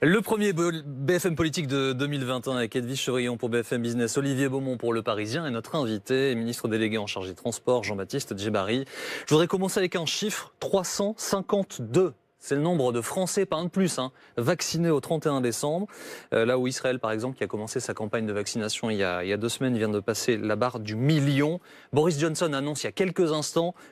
Le premier BFM politique de 2021 avec Edwige Chevrillon pour BFM Business, Olivier Beaumont pour Le Parisien et notre invité, ministre délégué en charge des transports, Jean-Baptiste Djebari. Je voudrais commencer avec un chiffre 352 c'est le nombre de Français, pas un de plus, hein, vaccinés au 31 décembre. Euh, là où Israël, par exemple, qui a commencé sa campagne de vaccination il y, a, deux semaines, vient de passer la barre du million. Boris Johnson annonce il y a quelques instants,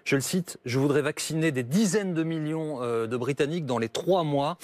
je le cite, je voudrais vacciner des dizaines de millions euh, de Britanniques dans les trois mois.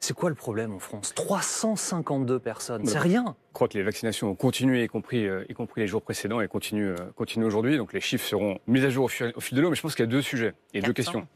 C'est quoi le problème en France? 352 personnes, c'est rien. Je crois que les vaccinations ont continué, y compris, euh, y compris les jours précédents, et continuent, continuent aujourd'hui. Donc les chiffres seront mis à jour au fil, de l'eau. Mais je pense qu'il y a deux sujets et deux questions.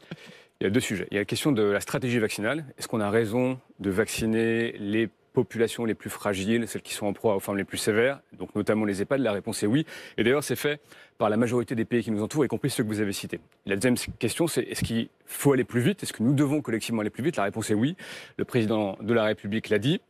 Il y a deux sujets. Il y a la question de la stratégie vaccinale. Est-ce qu'on a raison de vacciner les populations les plus fragiles, celles qui sont en proie aux formes les plus sévères, donc notamment les EHPAD La réponse est oui. Et d'ailleurs, c'est fait par la majorité des pays qui nous entourent, y compris ceux que vous avez cités. La deuxième question, c'est est-ce qu'il faut aller plus vite? Est-ce que nous devons collectivement aller plus vite? La réponse est oui. Le président de la République l'a dit.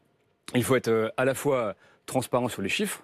Il faut être euh, à la fois transparent sur les chiffres,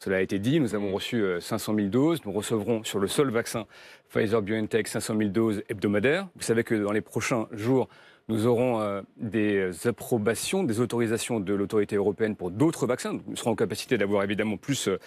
cela a été dit, nous avons reçu 500 euh, 000 doses. Nous recevrons sur le seul vaccin Pfizer-BioNTech 500 000 doses hebdomadaires. Vous savez que dans les prochains jours, nous aurons euh, des approbations, des autorisations de l'autorité européenne pour d'autres vaccins. nous serons en capacité d'avoir évidemment plus, euh,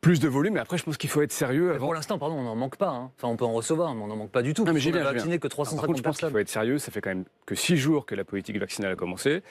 plus de volume. Mais après, je pense qu'il faut être sérieux. Avant... Pour l'instant, pardon, on n'en manque pas. Hein. Enfin, on peut en recevoir, mais on n'en manque pas du tout. Non, mais j'ai bien, vacciné que 350 je pense qu'il faut être sérieux. Ça fait quand même que six jours que la politique vaccinale a commencé.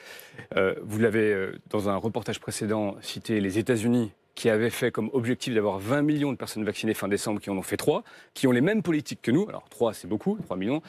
vous l'avez, dans un reportage précédent, cité les États-Unis qui avait fait comme objectif d'avoir 20 millions de personnes vaccinées fin décembre, qui en ont fait 3, qui ont les mêmes politiques que nous. Alors 3, c'est beaucoup, 3 millions.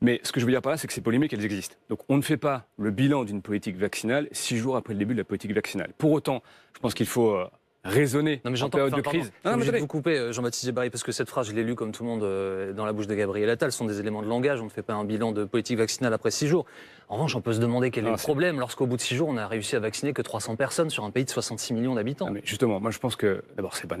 Mais ce que je veux dire par là, c'est que ces polémiques, elles existent. Donc on ne fait pas le bilan d'une politique vaccinale six jours après le début de la politique vaccinale. Pour autant, je pense qu'il faut euh, raisonner non, mais en période de crise. Non, mais je vais vous couper, Jean-Baptiste Gébarry, parce que cette phrase, je l'ai lue comme tout le monde euh, dans la bouche de Gabriel Attal. Ce sont des éléments de langage. On ne fait pas un bilan de politique vaccinale après six jours. En revanche, on peut se demander quel est le problème lorsqu'au bout de six jours, on a réussi à vacciner que 300 personnes sur un pays de 66 millions d'habitants. Mais justement, moi je pense que, d'abord, c'est pas un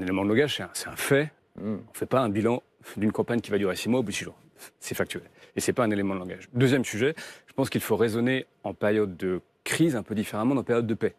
élément de langage, c'est un, fait. Hmm. On ne fait pas un bilan d'une campagne qui va durer six mois au bout de six jours. C'est factuel. Et c'est pas un élément de langage. Deuxième sujet, je pense qu'il faut raisonner en période de crise un peu différemment d'en période de paix.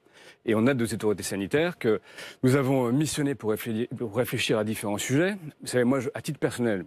Et on a deux autorités sanitaires que nous avons missionnées pour réfléchir, à différents sujets. Vous savez, moi, à titre personnel,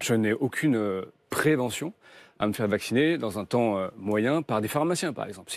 je n'ai aucune euh, prévention à me faire vacciner dans un temps euh, moyen par des pharmaciens, par exemple.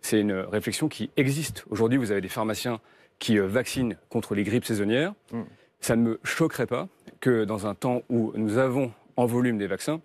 C'est une, réflexion qui existe. Aujourd'hui, vous avez des pharmaciens qui euh, vaccinent contre les grippes saisonnières. Mm. Ça ne me choquerait pas que dans un temps où nous avons en volume des vaccins,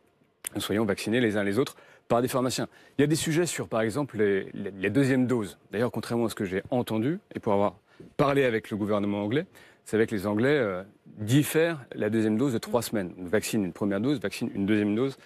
nous soyons vaccinés les uns les autres par des pharmaciens. Il y a des sujets sur, par exemple, les, deuxièmes doses. D'ailleurs, contrairement à ce que j'ai entendu, et pour avoir parlé avec le gouvernement anglais, c'est avec les Anglais euh, diffèrent la deuxième dose de trois semaines. On vaccine une première dose, vaccine une deuxième dose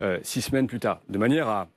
euh, six semaines plus tard, de manière à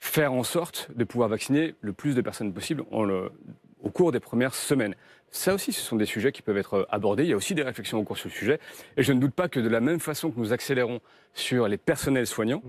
faire en sorte de pouvoir vacciner le plus de personnes possible au cours des premières semaines. Ça aussi, ce sont des sujets qui peuvent être abordés. Il y a aussi des réflexions au cours sur le sujet. Et je ne doute pas que de la même façon que nous accélérons sur les personnels soignants,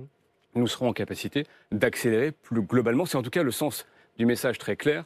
nous serons en capacité d'accélérer plus globalement. C'est en tout cas le sens du message très clair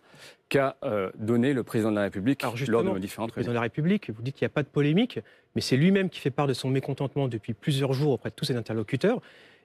qu'a euh, donné le président de la République lors de nos différentes Le président de la République, vous dites qu'il n'y a pas de polémique, mais c'est lui-même qui fait part de son mécontentement depuis plusieurs jours auprès de tous ses interlocuteurs.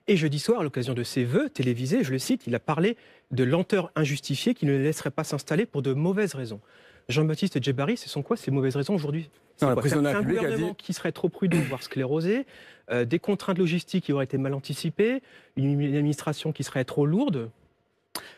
Et jeudi soir, à l'occasion de ses vœux télévisés, je le cite, il a parlé de lenteur injustifiée qui ne laisserait pas s'installer pour de mauvaises raisons. Jean-Baptiste Djebari, ce sont quoi ces mauvaises raisons aujourd'hui? Un gouvernement qui serait trop prudent, voire sclérosé, euh, des contraintes logistiques qui auraient été mal anticipées, une administration qui serait trop lourde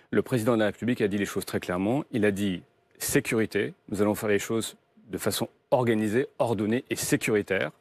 Le président de la République a dit les choses très clairement. Il a dit sécurité, nous allons faire les choses de façon organisée, ordonnée et sécuritaire,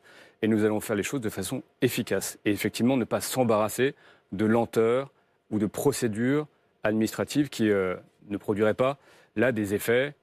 et nous allons faire les choses de façon efficace. Et effectivement, ne pas s'embarrasser de lenteur ou de procédures administratives qui euh, ne produiraient pas là des effets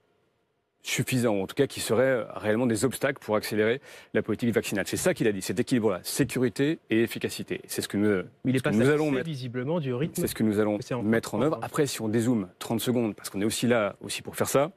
suffisants, en tout cas qui seraient réellement des obstacles pour accélérer la politique vaccinale. C'est ça qu'il a dit, cet équilibre-là, sécurité et efficacité. C'est ce que nous, Il est pas nous allons mettre, visiblement du rythme. C'est ce que nous allons mettre en œuvre. Après, si on dézoome 30 secondes, parce qu'on est aussi là aussi pour faire ça,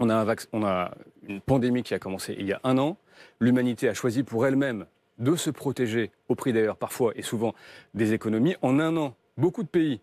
on a, un on a une pandémie qui a commencé il y a un an. L'humanité a choisi pour elle-même de se protéger, au prix d'ailleurs parfois et souvent des économies. En un an, beaucoup de pays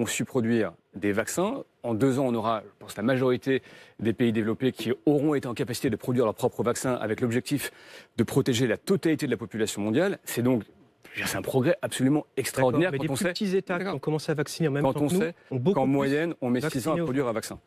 ont su produire des vaccins. En deux ans, on aura, je pense, la majorité des pays développés qui auront été en capacité de produire leurs propres vaccins avec l'objectif de protéger la totalité de la population mondiale. C'est donc c'est un progrès absolument extraordinaire. Mais quand les on plus petits États qui ont commencé à vacciner en même quand temps on que nous, sait qu'en moyenne, on met six ans à produire un vaccin.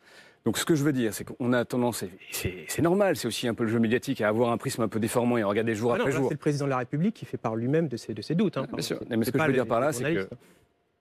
Donc ce que je veux dire, c'est qu'on a tendance, c'est normal, c'est aussi un peu le jeu médiatique, à avoir un prisme un peu déformant et à regarder jour ah après jour. C'est le président de la République qui fait part lui-même de ses, de ses doutes. Hein. Bien sûr. Mais ce que je veux dire par là, c'est que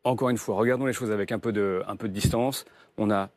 encore une fois, regardons les choses avec un peu de, distance. On a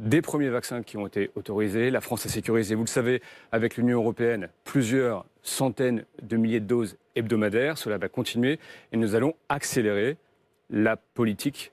des premiers vaccins qui ont été autorisés. La France a sécurisé, vous le savez, avec l'Union européenne, plusieurs centaines de milliers de doses hebdomadaires. Cela va continuer et nous allons accélérer la politique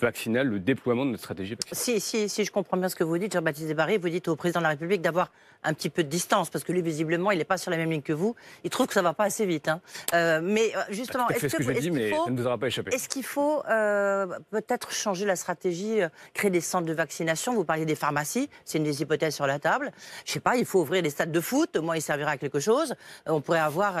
vaccinale, le déploiement de notre stratégie vaccinale. Si, si, si je comprends bien ce que vous dites, Jean-Baptiste Desbarry, vous dites au président de la République d'avoir un petit peu de distance, parce que lui, visiblement, il n'est pas sur la même ligne que vous. Il trouve que ça ne va pas assez vite. Hein. Euh, mais euh, justement, est-ce que, que, je dis, mais ça ne nous aura pas échappé. Est-ce qu'il faut euh, peut-être changer la stratégie, créer des centres de vaccination? Vous parliez des pharmacies, c'est une des hypothèses sur la table. Je ne sais pas, il faut ouvrir des stades de foot, au moins il servira à quelque chose. On pourrait avoir...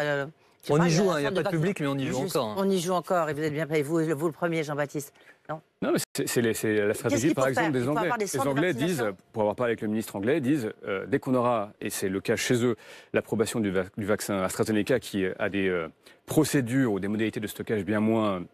On y joue, hein, il n'y a pas de public, mais on y joue encore. Hein. On y joue encore, et vous êtes bien vous, vous le premier, Jean-Baptiste. Non, non c'est la stratégie, par exemple, des Anglais. Les Anglais disent, pour avoir parlé avec le ministre anglais, disent, euh, dès qu'on aura, et c'est le cas chez eux, l'approbation du, vaccin AstraZeneca, qui a des euh, procédures ou des modalités de stockage bien moins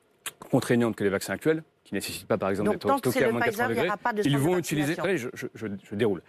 contraignantes que les vaccins actuels, qui ne nécessitent pas, par exemple, d'être stockés à moins de 80 degrés, ils vont utiliser, je, déroule,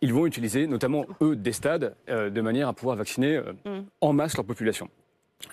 ils vont utiliser notamment, eux, des stades, euh, de manière à pouvoir vacciner mm. en masse leur population.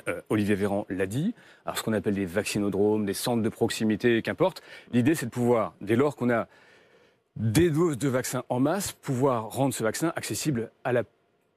Euh, Olivier Véran l'a dit, alors ce qu'on appelle des vaccinodromes, des centres de proximité, qu'importe. L'idée, c'est de pouvoir, dès lors qu'on a des doses de vaccins en masse, pouvoir rendre ce vaccin accessible à la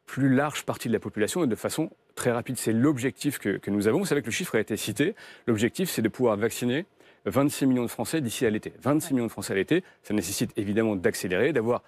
plus large partie de la population et de façon très rapide. C'est l'objectif que, nous avons. Vous savez que le chiffre a été cité. L'objectif, c'est de pouvoir vacciner 26 millions de Français d'ici à l'été. 26 millions de Français à l'été, ça nécessite évidemment d'accélérer, d'avoir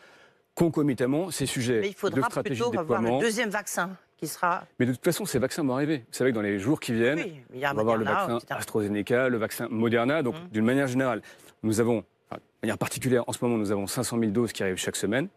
concomitamment ces sujets Mais il faudra de stratégie plutôt de déploiement. avoir le deuxième vaccin qui sera. Mais de toute façon, ces vaccins vont arriver. Vous savez que dans les jours qui viennent, on va avoir le vaccin AstraZeneca, le vaccin Moderna. Donc, mmh. d'une manière générale, nous avons, de manière particulière, en ce moment, nous avons 500 000 doses qui arrivent chaque semaine.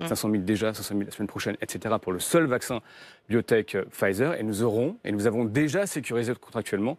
500 mmh. 000 déjà, 500 000 la semaine prochaine, etc. pour le seul vaccin biotech euh, Pfizer. Et nous aurons, et nous avons déjà sécurisé contractuellement,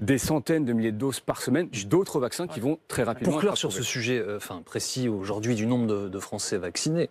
des centaines de milliers de doses par semaine d'autres vaccins qui vont très rapidement. Pour clore sur ce sujet euh, enfin, précis aujourd'hui du nombre de, Français vaccinés,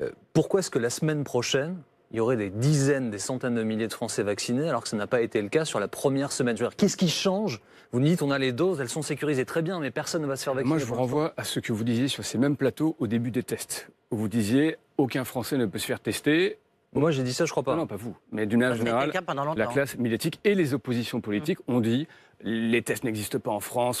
euh, pourquoi est-ce que la semaine prochaine, il y aurait des dizaines, des centaines de milliers de Français vaccinés, alors que ça n'a pas été le cas sur la première semaine. Qu'est-ce qui change? Vous nous dites, on a les doses, elles sont sécurisées très bien, mais personne ne va se faire vacciner. Moi, je vous renvoie à ce que vous disiez sur ces mêmes plateaux au début des tests. Où vous disiez, aucun Français ne peut se faire tester. Moi, j'ai dit ça, je crois pas. Non, pas vous. Mais d'une manière générale, la classe médiatique et les oppositions politiques ont dit les tests n'existent pas en France,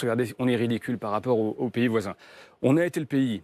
regardez, on est ridicule par rapport aux pays voisins. On a été le pays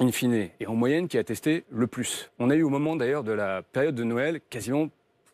in fine, et en moyenne, qui a testé le plus. On a eu au moment d'ailleurs de la période de Noël quasiment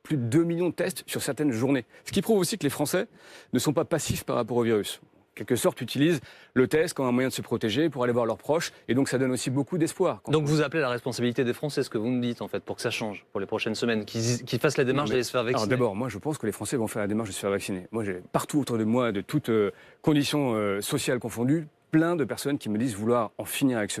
plus de 2 millions de tests sur certaines journées. Ce qui prouve aussi que les Français ne sont pas passifs par rapport au virus. En quelque sorte, utilisent le test comme un moyen de se protéger pour aller voir leurs proches, et donc ça donne aussi beaucoup d'espoir. Donc vous appelez la responsabilité des Français, ce que vous nous dites en fait, pour que ça change pour les prochaines semaines, qu'ils fassent la démarche d'aller se faire vacciner. D'abord, moi je pense que les Français vont faire la démarche de se faire vacciner. Moi, j'ai partout autour de moi, de toutes euh, conditions euh, sociales confondues, plein de personnes qui me disent vouloir en finir avec ce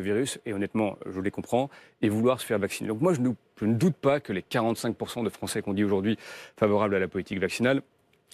virus, et honnêtement, je les comprends, et vouloir se faire vacciner. Donc moi, je ne, doute pas que les 45% de Français qu'on dit aujourd'hui favorables à la politique vaccinale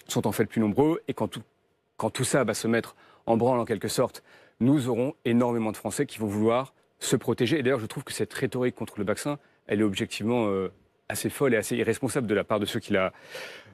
sont en fait plus nombreux, et quand tout, ça va se mettre en branle en quelque sorte, nous aurons énormément de Français qui vont vouloir se protéger. Et d'ailleurs, je trouve que cette rhétorique contre le vaccin, elle est objectivement euh, assez folle et assez irresponsable de la part de ceux qui la,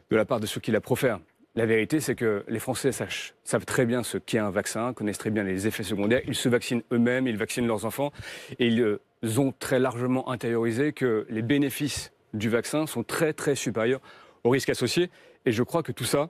de la, part de ceux qui la profèrent. La vérité, c'est que les Français savent très bien ce qu'est un vaccin, connaissent très bien les effets secondaires. Ils se vaccinent eux-mêmes, ils vaccinent leurs enfants. Et ils euh, ont très largement intériorisé que les bénéfices du vaccin sont très, très supérieurs aux risques associés. Et je crois que tout ça,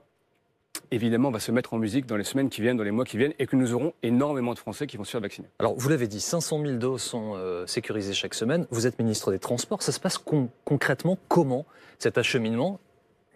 évidemment, va se mettre en musique dans les semaines qui viennent, dans les mois qui viennent, et que nous aurons énormément de Français qui vont se faire vacciner. Alors, vous l'avez dit, 500 000 doses sont euh, sécurisées chaque semaine. Vous êtes ministre des Transports. Ça se passe concrètement comment cet acheminement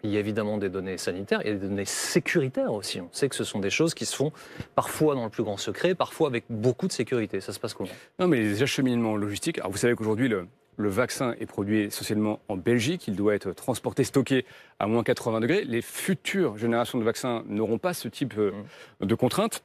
il y a évidemment des données sanitaires, il y a des données sécuritaires aussi. On sait que ce sont des choses qui se font parfois dans le plus grand secret, parfois avec beaucoup de sécurité. Ça se passe comment? Non, mais les acheminements logistiques. Alors vous savez qu'aujourd'hui, le, vaccin est produit essentiellement en Belgique. Il doit être transporté, stocké à moins 80 degrés. Les futures générations de vaccins n'auront pas ce type euh, mmh. de contraintes.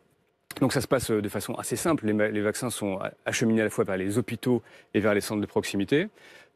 Donc ça se passe euh, de façon assez simple. Les, les, vaccins sont acheminés à la fois vers les hôpitaux et vers les centres de proximité.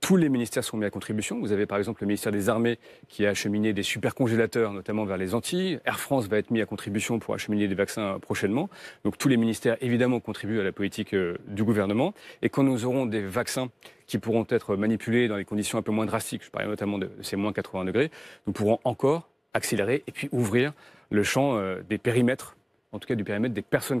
Tous les ministères sont mis à contribution. Vous avez par exemple le ministère des Armées qui a acheminé des supercongélateurs, notamment vers les Antilles. Air France va être mis à contribution pour acheminer des vaccins prochainement. Donc tous les ministères, évidemment, contribuent à la politique euh, du gouvernement. Et quand nous aurons des vaccins qui pourront être manipulés dans des conditions un peu moins drastiques, je parlais notamment de ces moins 80 degrés, nous pourrons encore accélérer et puis ouvrir le champ euh, des périmètres en tout cas du périmètre des personnes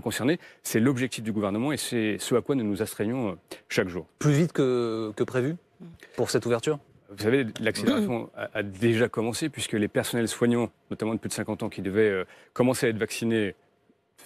concernées. C'est l'objectif du gouvernement et c'est ce à quoi nous nous astreignons euh, chaque jour. Plus vite que, que prévu? Pour cette ouverture vous savez, l'accélération a, déjà commencé puisque les personnels soignants, notamment de plus de 50 ans, qui devaient euh, commencer à être vaccinés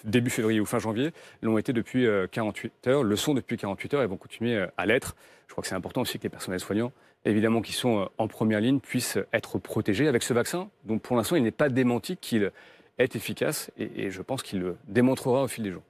début février ou fin janvier, l'ont été depuis 48 heures, le sont depuis 48 heures et vont continuer à l'être. Je crois que c'est important aussi que les personnels soignants, évidemment, qui sont en première ligne, puissent être protégés avec ce vaccin. Donc pour l'instant, il n'est pas démenti qu'il est efficace et, je pense qu'il le démontrera au fil des jours.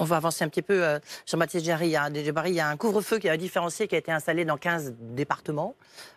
On va avancer un petit peu. Euh, Jean-Baptiste Jarry, il y a un couvre-feu qui a différencié qui a été installé dans 15 départements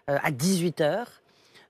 euh, à 18 heures.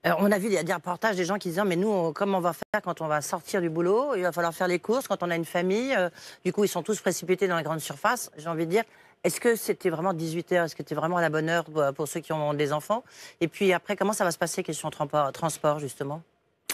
Euh, on a vu des reportages des gens qui disaient mais nous comment on va faire quand on va sortir du boulot? Il va falloir faire les courses quand on a une famille. du coup ils sont tous précipités dans les grandes surfaces. J'ai envie de dire est-ce que c'était vraiment 18 heures? Est-ce que c'était vraiment à la bonne heure pour ceux qui ont des enfants? Et puis après, comment ça va se passer, question transport, justement?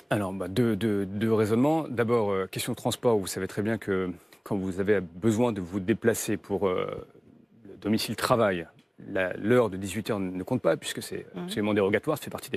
Alors, bah, deux, raisonnements. D'abord, question de transport, vous savez très bien que quand vous avez besoin de vous déplacer pour euh, le domicile travail, l'heure de 18h ne compte pas, puisque c'est mmh. absolument dérogatoire, ça fait partie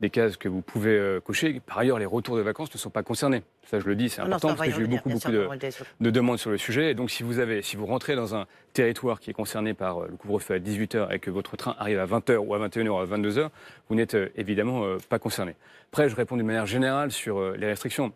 des, cases que vous pouvez euh, cocher. Par ailleurs, les retours de vacances ne sont pas concernés. Ça, je le dis, c'est important, parce que j'ai eu beaucoup, beaucoup de, demandes sur le sujet. Et donc, si vous, avez, si vous rentrez dans un territoire qui est concerné par euh, le couvre-feu à 18h et que votre train arrive à 20h ou à 21h ou à 22h, vous n'êtes évidemment pas concerné. Après, je réponds d'une manière générale sur les restrictions.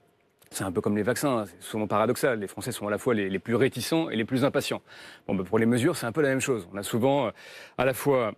C'est un peu comme les vaccins, c'est souvent paradoxal. Les Français sont à la fois les, plus réticents et les plus impatients. Bon, ben, pour les mesures, c'est un peu la même chose. On a souvent euh, à la fois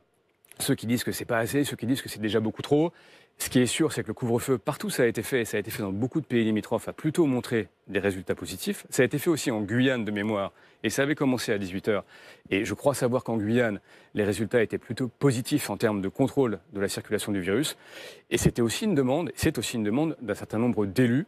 ceux qui disent que c'est pas assez, ceux qui disent que c'est déjà beaucoup trop. Ce qui est sûr, c'est que le couvre-feu, partout ça a été fait, et ça a été fait dans beaucoup de pays limitrophes, a plutôt montré des résultats positifs. Ça a été fait aussi en Guyane de mémoire, et ça avait commencé à 18h. Et je crois savoir qu'en Guyane, les résultats étaient plutôt positifs en termes de contrôle de la circulation du virus. Et c'était aussi une demande, c'est aussi une demande d'un certain nombre d'élus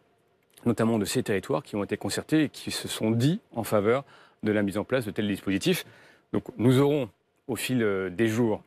notamment de ces territoires qui ont été concertés et qui se sont dit en faveur de la mise en place de tels dispositifs. Donc nous aurons au fil euh, des jours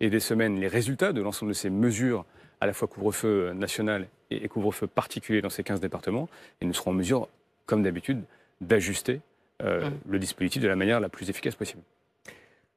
et des semaines les résultats de l'ensemble de ces mesures, à la fois couvre-feu national et couvre-feu particulier dans ces 15 départements, et nous serons en mesure, comme d'habitude, d'ajuster euh, mmh. le dispositif de la manière la plus efficace possible.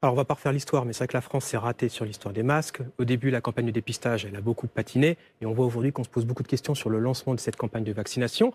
Alors, on va pas refaire l'histoire, mais c'est vrai que la France s'est ratée sur l'histoire des masques. Au début, la campagne de dépistage, elle a beaucoup patiné. Et on voit aujourd'hui qu'on se pose beaucoup de questions sur le lancement de cette campagne de vaccination.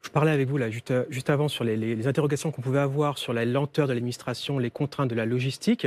Je parlais avec vous là juste, juste avant sur les, interrogations qu'on pouvait avoir sur la lenteur de l'administration, les contraintes de la logistique.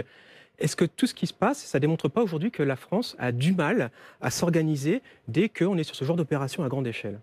Est-ce que tout ce qui se passe, ça démontre pas aujourd'hui que la France a du mal à s'organiser dès qu'on est sur ce genre d'opération à grande échelle?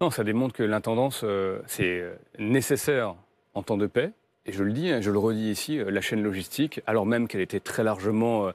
Non, ça démontre que l'intendance, euh, c'est nécessaire en temps de paix, et je le dis, hein, je le redis ici, euh, la chaîne logistique, alors même qu'elle était très largement euh,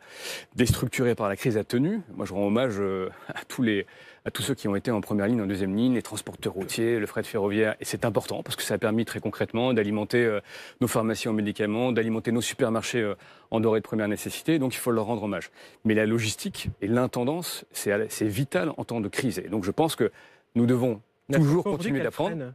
déstructurée par la crise, a tenu. Moi, je rends hommage euh, à tous, les, à tous ceux qui ont été en première ligne, en deuxième ligne, les transporteurs routiers, le fret ferroviaire. Et c'est important parce que ça a permis très concrètement d'alimenter nos pharmacies en médicaments, d'alimenter nos supermarchés en denrées de première nécessité. Donc, il faut leur rendre hommage. Mais la logistique et l'intendance, c'est vital en temps de crise. Et donc, je pense que nous devons toujours continuer d'apprendre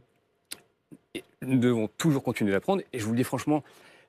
nous devons toujours continuer d'apprendre. Et je vous le dis franchement,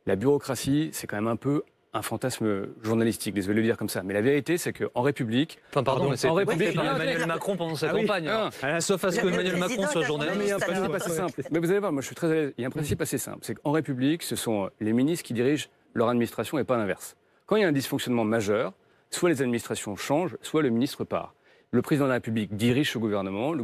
la bureaucratie, c'est quand même un peu un fantasme journalistique, désolé de le dire comme ça. Mais la vérité, c'est qu'en République. Enfin, pardon, mais c'est en République. Emmanuel Macron pendant sa ah campagne. Hein. Ah. Sauf à ce que Emmanuel Macron soit journaliste. Mais il y a un principe assez simple. Mais vous allez voir, moi je suis très à l'aise. Il y a un principe assez simple. C'est qu'en République, ce sont les ministres qui dirigent leur administration et pas l'inverse. Quand il y a un dysfonctionnement majeur, soit les administrations changent, soit le ministre part. Le président de la République dirige ce gouvernement, le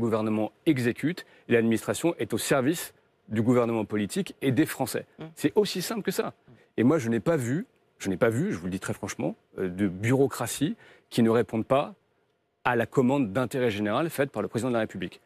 gouvernement exécute, et l'administration est au service du gouvernement politique et des Français. Mmh. C'est aussi simple que ça. Et moi, je n'ai pas vu, je n'ai pas vu, je vous le dis très franchement, euh, de bureaucratie qui ne réponde pas à la commande d'intérêt général faite par le président de la République.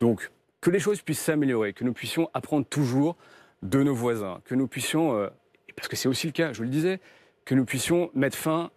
Donc, que les choses puissent s'améliorer, que nous puissions apprendre toujours de nos voisins, que nous puissions, euh, parce que c'est aussi le cas, je vous le disais, que nous puissions mettre fin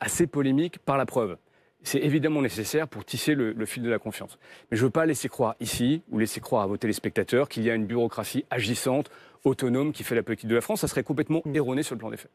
à ces polémiques par la preuve c'est évidemment nécessaire pour tisser le, fil de la confiance. Mais je ne veux pas laisser croire ici, ou laisser croire à vos téléspectateurs, qu'il y a une bureaucratie agissante, autonome, qui fait la politique de la France. Ça serait complètement mm. erroné sur le plan des faits.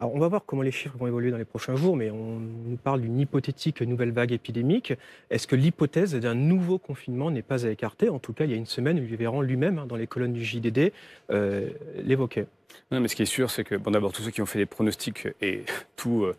Alors, on va voir comment les chiffres vont évoluer dans les prochains jours, mais on nous parle d'une hypothétique nouvelle vague épidémique. Est-ce que l'hypothèse d'un nouveau confinement n'est pas à écarter? En tout cas, il y a une semaine, Olivier Véran lui-même, hein, dans les colonnes du JDD, euh, l'évoquait. Non, mais ce qui est sûr, c'est que, bon, d'abord, tous ceux qui ont fait des pronostics et tout. Euh,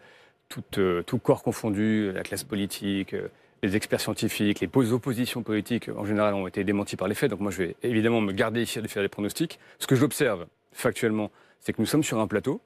euh, tout, corps confondu, la classe politique, euh, les experts scientifiques, les oppositions politiques, en général, ont été démentis par les faits. Donc moi, je vais évidemment me garder ici de faire des pronostics. Ce que j'observe factuellement, c'est que nous sommes sur un plateau.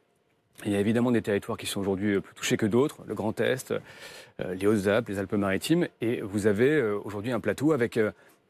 Il y a évidemment des territoires qui sont aujourd'hui plus touchés que d'autres, le Grand Est, euh, les Hautes-Alpes, les Alpes-Maritimes. Et vous avez aujourd'hui un plateau avec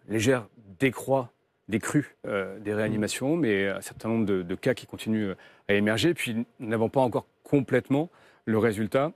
légère décroît des crues des réanimations, mais un certain nombre de, de, cas qui continuent à émerger. Puis nous n'avons pas encore complètement le résultat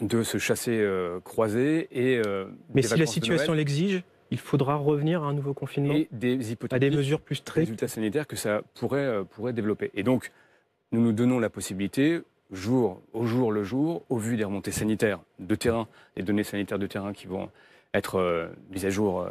de se chasser euh, croisé et. Euh, Mais si la situation l'exige, il faudra revenir à un nouveau confinement et des À hypothèses des mesures plus strictes résultats sanitaires que ça pourrait, euh, pourrait développer. Et donc, nous nous donnons la possibilité, jour au jour le jour, au vu des remontées sanitaires de terrain, des données sanitaires de terrain qui vont être euh, mises à jour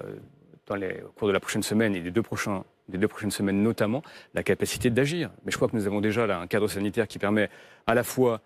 dans les, au cours de la prochaine semaine et des deux, prochains, des deux prochaines semaines notamment, la capacité d'agir. Mais je crois que nous avons déjà là un cadre sanitaire qui permet à la fois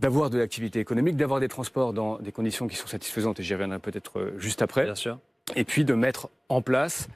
d'avoir de l'activité économique, d'avoir des transports dans des conditions qui sont satisfaisantes, et j'y reviendrai peut-être euh, juste après, Bien sûr. et puis de mettre en place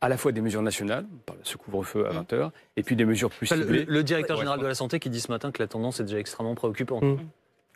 à la fois des mesures nationales, par ce couvre-feu à Mm. 20h, et puis des mesures plus Enfin, le, ciblées. le directeur général de la santé qui dit ce matin que la tendance est déjà extrêmement préoccupante. Mm.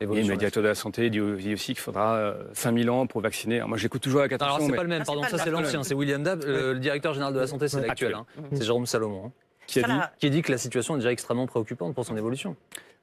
Et L'évolution le directeur de la santé dit aussi qu'il faudra euh, 5000 ans pour vacciner. Alors moi, j'écoute toujours avec Alors, attention, c'est mais pas le même, Ah, pardon, ça c'est l'ancien, c'est William Dab, le, le directeur général de la santé, c'est l'actuel. hein. C'est Jérôme Salomon, hein, qui a dit qui dit que la situation est déjà extrêmement préoccupante pour son évolution.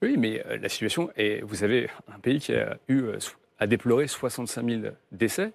Oui, mais euh, la situation est. Vous avez un pays qui a eu à déplorer 65 000 décès.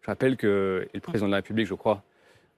Je rappelle que et le président de la République, je crois,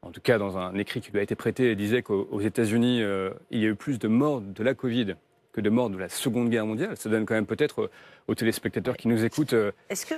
en tout cas dans un écrit qui lui a été prêté, disait qu'aux aux États-Unis, euh, il y a eu plus de morts de la Covid que de morts de la Seconde Guerre mondiale. Ça donne quand même peut-être euh, aux téléspectateurs qui nous écoutent. euh, Est-ce que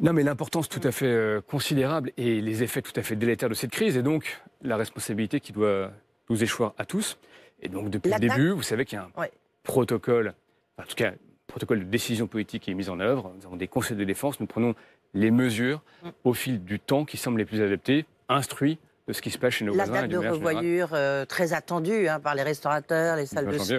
non, mais l'importance tout à fait euh, considérable et les effets tout à fait délétères de cette crise, et donc la responsabilité qui doit nous échouer à tous. Et donc depuis le début, vous savez qu'il y a un Ouais. protocole, en tout cas, protocole de décision politique qui est mis en œuvre. Nous avons des conseils de défense, nous prenons les mesures Mm. au fil du temps qui semblent les plus adaptées, instruits de ce qui se passe chez nos la voisins. et date de revoyure euh, très attendue hein, par les restaurateurs, les salles de 20 janvier, ouais.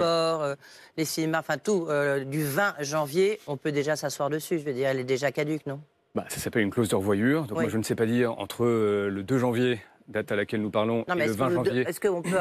sport, euh, les cinémas, enfin tout, euh, du 20 janvier, on peut déjà s'asseoir dessus. Je veux dire, elle est déjà caduque, non? Bah, ça s'appelle une clause de revoyure. Donc Oui. moi, je ne sais pas dire entre le 2 janvier, date à laquelle nous parlons, Non, et le est-ce 20 que, vous- janvier. est-ce que on peut,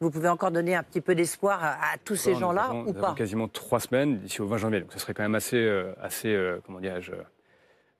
vous pouvez encore donner un petit peu d'espoir à, à tous ces gens-là ou pas quasiment trois semaines d'ici au 20 janvier. Donc, ce serait quand même assez, euh, assez euh, comment dirais-je, euh,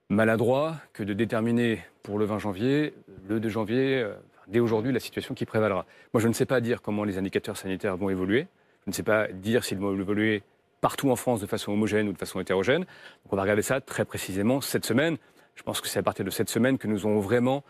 maladroit que de déterminer pour le 20 janvier, le 2 janvier, euh, dès aujourd'hui, la situation qui prévalera. Moi, je ne sais pas dire comment les indicateurs sanitaires vont évoluer. Je ne sais pas dire s'ils vont évoluer partout en France de façon homogène ou de façon hétérogène. Donc, on va regarder ça très précisément cette semaine. Je pense que c'est à partir de cette semaine que nous aurons vraiment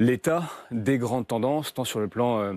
l'état des grandes tendances, tant sur le plan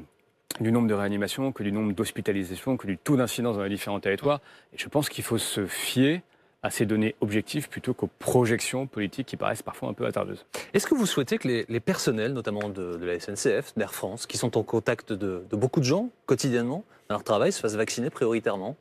du nombre de réanimations que du nombre d'hospitalisations, que du taux d'incidence dans les différents territoires. Et je pense qu'il faut se fier à ces données objectives plutôt qu'aux projections politiques qui paraissent parfois un peu attardeuses. Est-ce que vous souhaitez que les, les personnels, notamment de, de la SNCF, d'Air France, qui sont en contact de, de beaucoup de gens quotidiennement dans leur travail, se fassent vacciner prioritairement?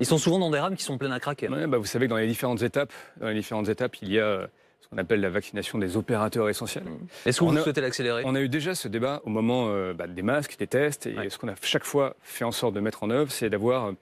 Ils sont souvent dans des rames qui sont pleines à craquer. Ouais, bah, vous savez que dans les différentes étapes, dans les différentes étapes, il y a euh, ce qu'on appelle la vaccination des opérateurs essentiels. Est-ce que On vous a- souhaitez l'accélérer? On a eu déjà ce débat au moment euh, bah, des masques, des tests, et Ouais. ce qu'on a chaque fois fait en sorte de mettre en œuvre, c'est d'avoir, euh,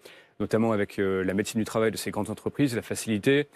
notamment avec euh, la médecine du travail de ces grandes entreprises, la facilité,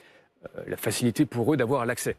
euh, la facilité pour eux d'avoir l'accès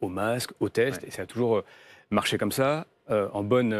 aux masques, aux tests, Ouais. et ça a toujours marché comme ça, en bonne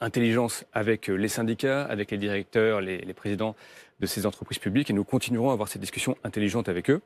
intelligence avec les syndicats, avec les directeurs, les, les présidents de ces entreprises publiques, et nous continuerons à avoir ces discussions intelligentes avec eux.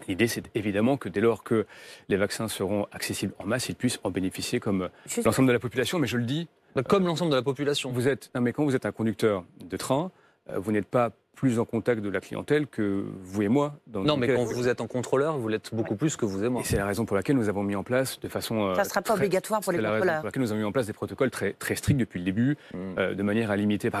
L'idée, c'est évidemment que dès lors que les vaccins seront accessibles en masse, ils puissent en bénéficier comme Juste- l'ensemble de la population. Mais je le dis, Bah, Comme l'ensemble de la population. vous êtes, non, mais quand vous êtes un conducteur de train, euh, vous n'êtes pas plus en contact de la clientèle que vous et moi. Dans Non, mais quand vous êtes en contrôleur, vous l'êtes beaucoup plus que vous et moi. Et c'est la raison pour laquelle nous avons mis en place de façon. euh, Ça ne sera pas très- obligatoire pour les c'est la raison contrôleurs. pour laquelle nous avons mis en place des protocoles très, très stricts depuis le début, Mm. euh, de manière à limiter, par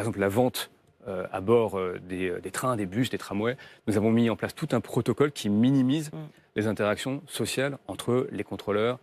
exemple, la vente euh, à bord euh, des, euh, des trains, des bus, des tramways. Nous avons mis en place tout un protocole qui minimise Mm. les interactions sociales entre les contrôleurs,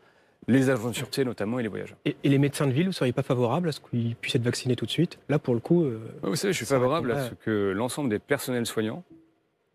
les agents de sûreté notamment et les voyageurs. Et, et les médecins de ville, vous ne seriez pas favorable à ce qu'ils puissent être vaccinés tout de suite? Là, pour le coup, euh, Vous savez, je suis favorable à ce que l'ensemble des personnels soignants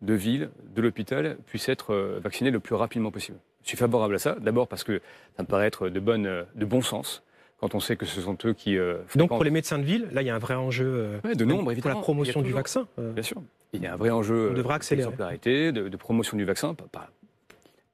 de ville, de l'hôpital, puissent être vaccinés le plus rapidement possible. Je suis favorable à ça, d'abord parce que ça me paraît être de, bonne, de bon sens, quand on sait que ce sont eux qui... euh, donc pour les médecins de ville, là, il y a un vrai enjeu euh, Ouais, de nombre, pour évidemment. la promotion du vaccin. euh. Bien sûr. Il y a un vrai enjeu devrait euh, d'exemplarité, de, de promotion du vaccin, par, par-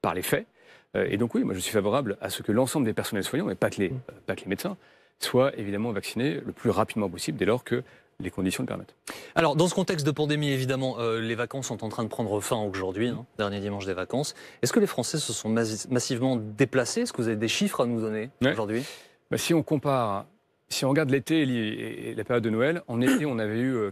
par les faits. Euh, et donc oui, moi je suis favorable à ce que l'ensemble des personnels soignants, mais pas que les, Mm. pas que les médecins, soient évidemment vaccinés le plus rapidement possible dès lors que les conditions le permettent. Alors, dans ce contexte de pandémie, évidemment, euh, les vacances sont en train de prendre fin aujourd'hui, hein, dernier dimanche des vacances. Est-ce que les Français se sont mas- massivement déplacés? Est-ce que vous avez des chiffres à nous donner Ouais. aujourd'hui? Bah, si on compare, si on regarde l'été et la période de Noël, en été, on avait eu euh,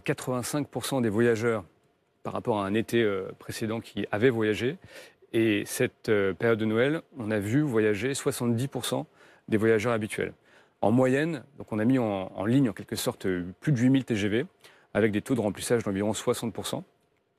85% des voyageurs par rapport à un été euh, précédent qui avaient voyagé. Et cette euh, période de Noël, on a vu voyager 70% des voyageurs habituels. En moyenne, donc on a mis en, en ligne en quelque sorte euh, plus de 8000 TGV avec des taux de remplissage d'environ 60%.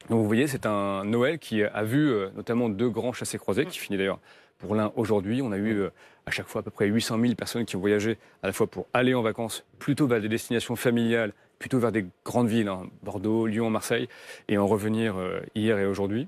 Donc vous voyez, c'est un Noël qui a vu euh, notamment deux grands chassés croisés, qui finit d'ailleurs pour l'un aujourd'hui. On a eu euh, à chaque fois à peu près 800 000 personnes qui ont voyagé à la fois pour aller en vacances, plutôt vers des destinations familiales, plutôt vers des grandes villes, hein, Bordeaux, Lyon, Marseille, et en revenir euh, hier et aujourd'hui.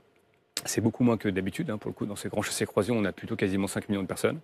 C'est beaucoup moins que d'habitude. Hein, pour le coup, dans ces grands chassés croisés, on a plutôt quasiment 5 millions de personnes.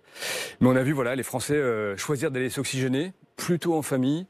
Mais on a vu voilà, les Français euh, choisir d'aller s'oxygéner, plutôt en famille,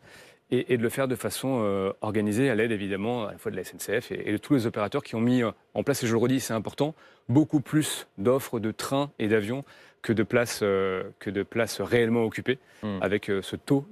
et, et, de le faire de façon euh, organisée, à l'aide évidemment à la fois de la SNCF et, et, de tous les opérateurs qui ont mis en place, et je le redis, c'est important, beaucoup plus d'offres de trains et d'avions que de places, euh, que de places réellement occupées, mmh. avec euh, ce taux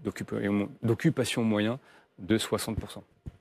d'occupation moyen de 60%.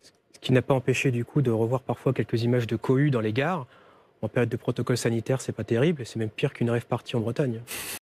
Ce qui n'a pas empêché du coup de revoir parfois quelques images de cohue dans les gares. En période de protocole sanitaire, c'est pas terrible, c'est même pire qu'une rêve partie en Bretagne.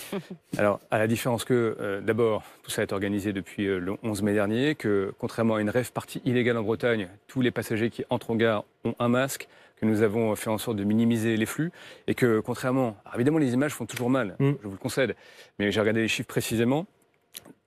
Alors, à la différence que, euh, d'abord, tout ça est organisé depuis euh, le 11 mai dernier, que contrairement à une rêve partie illégale en Bretagne, tous les passagers qui entrent en gare ont un masque, que nous avons fait en sorte de minimiser les flux, et que contrairement, évidemment les images font toujours mal, mm. je vous le concède, mais j'ai regardé les chiffres précisément,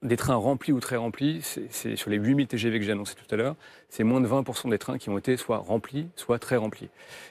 des trains remplis ou très remplis, c'est sur les 8000 TGV que j'ai annoncé tout à l'heure, c'est moins de 20% des trains qui ont été soit remplis, soit très remplis.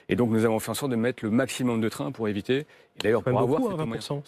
Et donc nous avons fait en sorte de mettre le maximum de trains pour éviter. Et d'ailleurs, pour avoir beaucoup, 20%,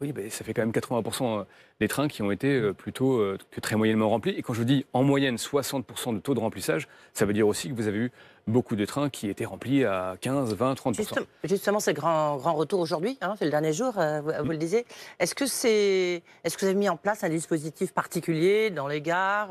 oui, ben, ça fait quand même 80% des trains qui ont été euh, plutôt euh, que très moyennement remplis. Et quand je dis en moyenne 60% de taux de remplissage, ça veut dire aussi que vous avez eu beaucoup de trains qui étaient remplis à 15, 20, 30 Justement, c'est grand, grand retour aujourd'hui, hein, c'est le dernier jour, euh, vous, le disiez. Est-ce que, c'est, est-ce que vous avez mis en place un dispositif particulier dans les gares,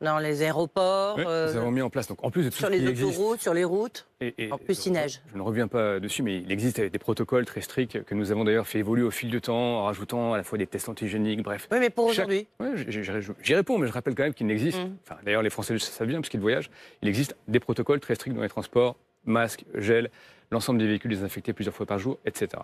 dans les aéroports oui, Nous avons mis en place, donc, en plus de tout Sur les autoroutes, sur les routes et, En plus, neige. Je ne reviens pas dessus, mais il existe des protocoles très stricts que nous avons d'ailleurs fait évoluer au fil du temps, en rajoutant à la fois des tests antigéniques, bref. Oui, mais pour aujourd'hui Oui, j'y réponds, mais je rappelle quand même qu'il n'existe, mmh. enfin, d'ailleurs les Français le savent bien parce qu'ils voyagent, il existe des protocoles très dans les transports, masques, gel, l'ensemble des véhicules désinfectés plusieurs fois par jour, etc.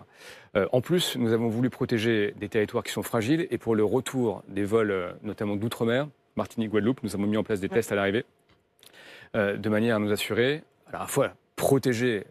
Euh, en plus, nous avons voulu protéger des territoires qui sont fragiles et pour le retour des vols, euh, notamment d'outre-mer, Martinique, Guadeloupe, nous avons mis en place des tests à l'arrivée euh, de manière à nous assurer, à la fois protéger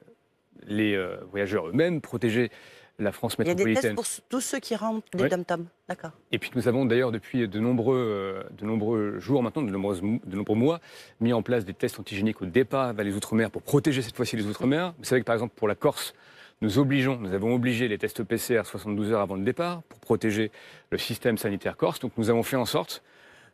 les voyageurs eux-mêmes, protéger la France métropolitaine. Il y a des tests pour tous ceux qui rentrent des dom D'accord. Et puis nous avons d'ailleurs depuis de nombreux, euh, de nombreux jours maintenant, de, de nombreux mois, mis en place des tests antigéniques au départ vers les Outre-mer pour protéger cette fois-ci les Outre-mer. Vous savez que par exemple pour la Corse, nous obligeons, nous avons obligé les tests PCR 72 heures avant le départ pour protéger le système sanitaire corse. Donc nous avons fait en sorte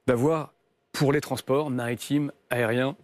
d'avoir pour les transports maritimes, aériens,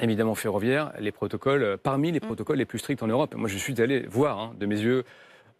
évidemment ferroviaires, les protocoles, euh, parmi les mm. protocoles les plus stricts en Europe. Moi je suis allé voir hein, de mes yeux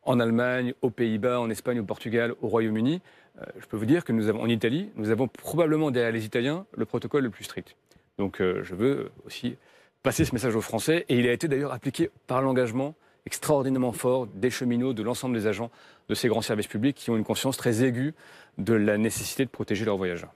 en Allemagne, aux Pays-Bas, en Espagne, au Portugal, au Royaume-Uni. Euh, je peux vous dire que nous avons, en Italie, nous avons probablement derrière les Italiens le protocole le plus strict. Donc euh, je veux aussi passer ce message aux Français et il a été d'ailleurs appliqué par l'engagement extraordinairement fort des cheminots, de l'ensemble des agents de ces grands services publics qui ont une conscience très aiguë de la nécessité de protéger leurs voyageurs.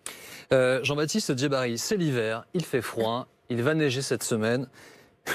Euh, Jean-Baptiste Djebari, c'est l'hiver, il fait froid, il va neiger cette semaine.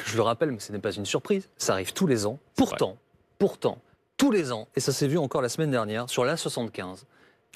Je le rappelle, mais ce n'est pas une surprise, ça arrive tous les ans. Pourtant, pourtant, tous les ans, et ça s'est vu encore la semaine dernière, sur la 75.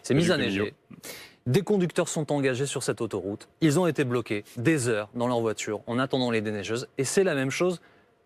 C'est mis à neiger. Des conducteurs sont engagés sur cette autoroute. Ils ont été bloqués des heures dans leur voiture en attendant les déneigeuses. Et c'est la même chose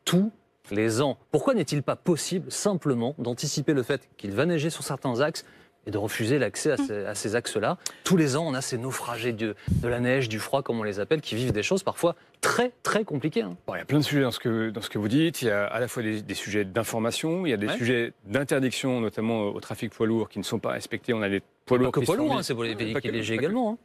tous les ans. Pourquoi n'est-il pas possible simplement d'anticiper le fait qu'il va neiger sur certains axes et de refuser l'accès à ces, axes-là. Tous les ans, on a ces naufragés de, de, la neige, du froid, comme on les appelle, qui vivent des choses parfois très, très compliquées. Hein. il y a plein de sujets dans ce que, dans ce que vous dites. Il y a à la fois des, sujets d'information, il y a des sujets d'interdiction, notamment au trafic poids lourd, qui ne sont pas respectés. On a des poids lourds. Pas que poids lourds, hein, c'est pour les véhicules légers également. Hein.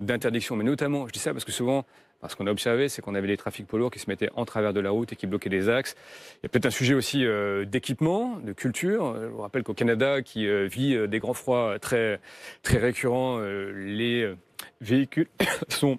D'interdiction, mais notamment, je dis ça parce que souvent, ce qu'on a observé, c'est qu'on avait des trafics poids lourds qui se mettaient en travers de la route et qui bloquaient les axes. Il y a peut-être un sujet aussi euh, d'équipement, de culture. Je vous rappelle qu'au Canada, qui euh, vit euh, des grands froids très, très récurrents, les véhicules sont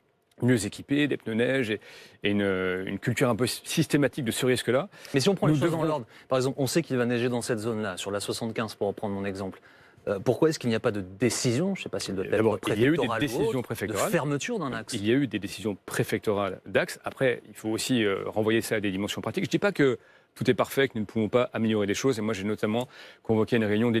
mieux équipés, des pneus neige et, une, culture un peu systématique de ce risque-là. Mais si on prend les choses dans l'ordre, par exemple, on sait qu'il va neiger dans cette zone-là, sur la 75 pour reprendre mon exemple. Euh, pourquoi est-ce qu'il n'y a pas de décision, je ne sais pas s'il doit être il y a eu des décisions préfectorales. De fermeture d'un axe Il y a eu des décisions préfectorales d'axe. Après, il faut aussi euh, renvoyer ça à des dimensions pratiques. Je ne dis pas que tout est parfait, que nous ne pouvons pas améliorer des choses. Et moi, j'ai notamment convoqué une réunion des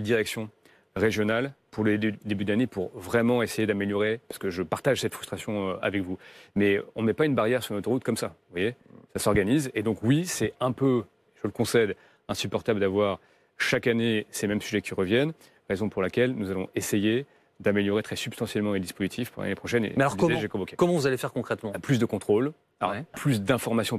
directions régionales pour le début d'année pour vraiment essayer d'améliorer, parce que je partage cette frustration euh, avec vous. Mais on ne met pas une barrière sur notre route comme ça, vous voyez? Ça s'organise. Et donc oui, c'est un peu, je le concède, insupportable d'avoir chaque année ces mêmes sujets qui reviennent raison pour laquelle nous allons essayer d'améliorer très substantiellement les dispositifs pour l'année prochaine. Et Mais alors comment, convoqué. comment vous allez faire concrètement? Plus de contrôle, alors, Ouais. plus d'informations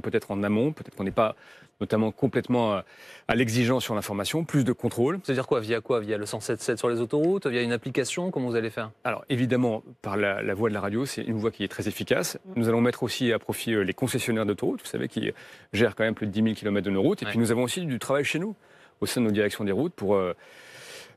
peut-être en amont, peut-être qu'on n'est pas notamment complètement à l'exigence sur l'information, plus de contrôle. C'est-à-dire quoi? Via quoi? Via le 107.7 sur les autoroutes? Via une application? Comment vous allez faire? Alors évidemment, par la, la voie de la radio, c'est une voie qui est très efficace. Nous allons mettre aussi à profit euh, les concessionnaires d'autoroutes, vous savez, qui gèrent quand même plus de 10 000 km de nos routes. Et Ouais. puis nous avons aussi du travail chez nous, au sein de nos directions des routes, pour, euh,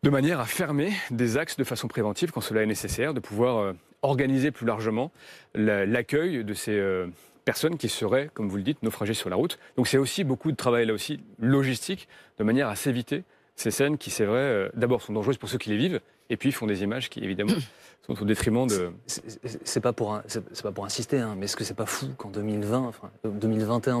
de manière à fermer des axes de façon préventive quand cela est nécessaire, de pouvoir euh, organiser plus largement la- l'accueil de ces euh, personnes qui seraient, comme vous le dites, naufragées sur la route. Donc c'est aussi beaucoup de travail là aussi logistique, de manière à s'éviter ces scènes qui, c'est vrai, euh, d'abord sont dangereuses pour ceux qui les vivent, et puis font des images qui, évidemment, sont au détriment de... C'est- pas pour c'est pas pour insister, hein, mais est-ce que c'est pas fou qu'en 2020, enfin, euh, 2021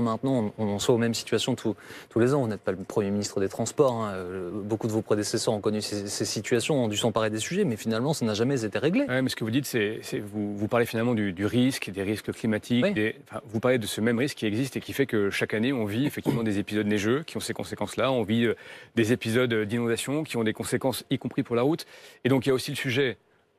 maintenant, on, on en soit aux mêmes situations tous, tous les ans? Vous n'êtes pas le premier ministre des Transports. hein, euh, beaucoup de vos prédécesseurs ont connu ces, ces situations, ont dû s'emparer des sujets, mais finalement, ça n'a jamais été réglé. Ouais, mais ce que vous dites, c'est, vous, vous parlez finalement du, du risque, des risques climatiques. Oui. des- enfin, vous parlez de ce même risque qui existe et qui fait que chaque année, on vit effectivement des épisodes neigeux qui ont ces conséquences-là. On vit euh, des épisodes d'inondation qui ont des conséquences, y compris pour la route. Et donc, il y a aussi le sujet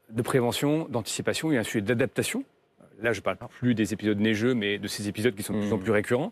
de prévention, d'anticipation. Il y a un sujet d'adaptation. Là, je ne parle plus des épisodes neigeux, mais de ces épisodes qui sont de plus en Mhm. plus récurrents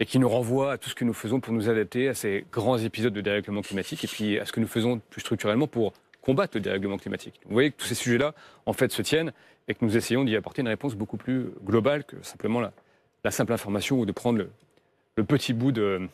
et qui nous renvoient à tout ce que nous faisons pour nous adapter à ces grands épisodes de dérèglement climatique et puis à ce que nous faisons plus structurellement pour combattre le dérèglement climatique. Vous voyez que tous ces sujets-là, en fait, se tiennent et que nous essayons d'y apporter une réponse beaucoup plus globale que simplement la, la simple information ou de prendre le, le petit bout de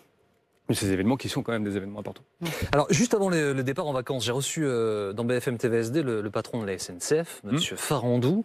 ces événements qui sont quand même des événements importants. Alors, juste avant le, le départ en vacances, j'ai reçu euh, dans BFM TVSD le, le patron de la SNCF. M. Farandou,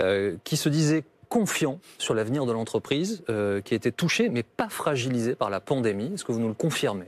euh, qui se disait confiant sur l'avenir de l'entreprise, euh, qui était touchée mais pas fragilisée par la pandémie. Est-ce que vous nous le confirmez?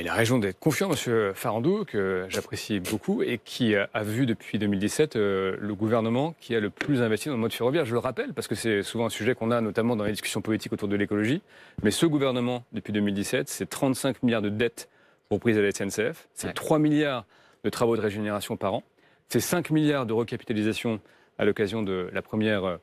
Il a raison d'être confiant, M. Farandou, que j'apprécie beaucoup et qui a, a vu depuis 2017 euh, le gouvernement qui a le plus investi dans le mode ferroviaire. Je le rappelle parce que c'est souvent un sujet qu'on a notamment dans les discussions politiques autour de l'écologie. Mais ce gouvernement, depuis 2017, c'est 35 milliards de dettes reprises à la SNCF, c'est Ouais. 3 milliards de travaux de régénération par an, c'est 5 milliards de recapitalisation à l'occasion de la première euh,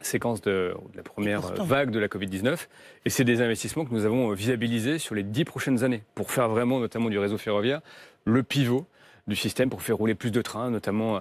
séquence de, de la première vague de la Covid-19. Et c'est des investissements que nous avons euh, viabilisés sur les dix prochaines années pour faire vraiment, notamment du réseau ferroviaire, le pivot du système pour faire rouler plus de trains, notamment, euh,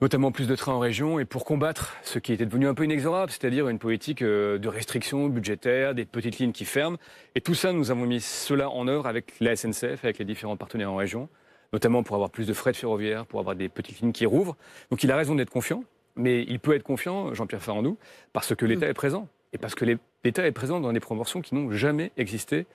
notamment plus de trains en région, et pour combattre ce qui était devenu un peu inexorable, c'est-à-dire une politique euh, de restrictions budgétaires, des petites lignes qui ferment. Et tout ça, nous avons mis cela en œuvre avec la SNCF, avec les différents partenaires en région, notamment pour avoir plus de frais de ferroviaire, pour avoir des petites lignes qui rouvrent. Donc il a raison d'être confiant, mais il peut être confiant, Jean-Pierre Farandou, parce que l'État est présent. Et parce que les- l'État est présent dans des proportions qui n'ont jamais existé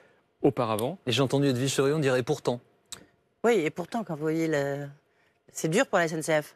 auparavant. Et j'ai entendu Edwige Chevrillon dire et pourtant? Oui, et pourtant, quand vous voyez le. C'est dur pour la SNCF.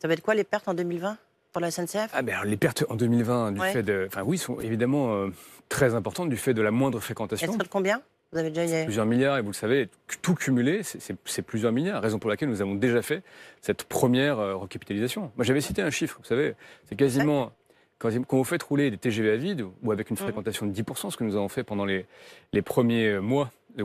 Ça va être quoi les pertes en 2020 pour la SNCF Ah ben alors, les pertes en 2020, du Ouais. fait de, enfin oui, sont évidemment euh, très importantes du fait de la moindre Elles fréquentation. seraient de combien? Vous avez déjà. Plusieurs milliards, et vous le savez, tout cumulé, c'est- plusieurs milliards. Raison pour laquelle nous avons déjà fait cette première euh, recapitalisation. Moi, j'avais cité un chiffre, vous savez, c'est quasiment. Quand quand vous faites rouler des TGV à vide ou avec une Mhm. fréquentation de 10%, ce que nous avons fait pendant les, les premiers mois de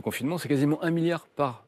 confinement, c'est quasiment un milliard par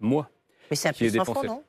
mois. Mais c'est un puissant fond, non?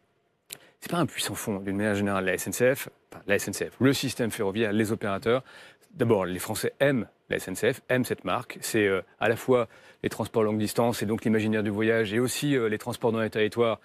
C'est pas un puissant fond, d'une manière générale. La SNCF, enfin, la SNCF, le système ferroviaire, les opérateurs. D'abord, les Français aiment la SNCF, aiment cette marque. C'est euh, à la fois les transports longue distance et donc l'imaginaire du voyage et aussi euh, les transports dans les territoires.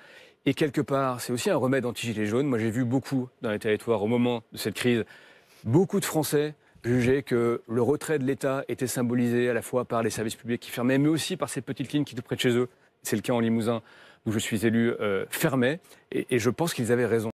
Et quelque part, c'est aussi un remède anti-gilet jaune. Moi, j'ai vu beaucoup dans les territoires au moment de cette crise. Beaucoup de Français jugeaient que le retrait de l'État était symbolisé à la fois par les services publics qui fermaient, mais aussi par ces petites lignes qui, tout près de chez eux, c'est le cas en Limousin, où je suis élu, euh. Et, et je pense qu'ils avaient raison.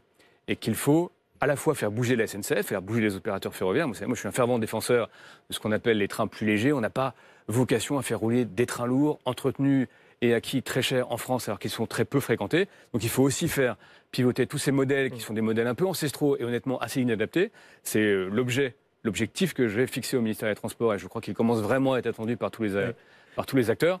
Et qu'il faut à la fois faire bouger la SNCF, faire bouger les opérateurs ferroviaires. Vous savez, moi, je suis un fervent défenseur de ce qu'on appelle les trains plus légers. On n'a pas vocation à faire rouler des trains lourds, entretenus et acquis très cher en France, alors qu'ils sont très peu fréquentés. Donc il faut aussi faire pivoter tous ces modèles qui sont des modèles un peu ancestraux et honnêtement assez inadaptés. C'est euh, l'objet, l'objectif que je vais fixer au ministère des Transports et je crois qu'il commence vraiment à être attendu par tous les, euh, par tous les acteurs.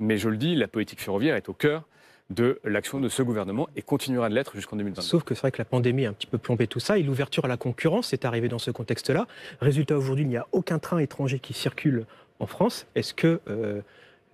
Mais je le dis, la politique ferroviaire est au cœur de l'action de ce gouvernement et continuera de l'être jusqu'en 2022. Sauf que c'est vrai que la pandémie a un petit peu plombé tout ça et l'ouverture à la concurrence est arrivée dans ce contexte-là. Résultat, aujourd'hui, il n'y a aucun train étranger qui circule en France. Est-ce que euh,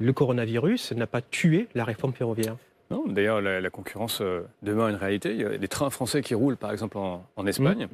le coronavirus n'a pas tué la réforme ferroviaire? Non, D'ailleurs, la, la concurrence euh, demeure une réalité. Il y a des trains français qui roulent, par exemple, en, en Espagne.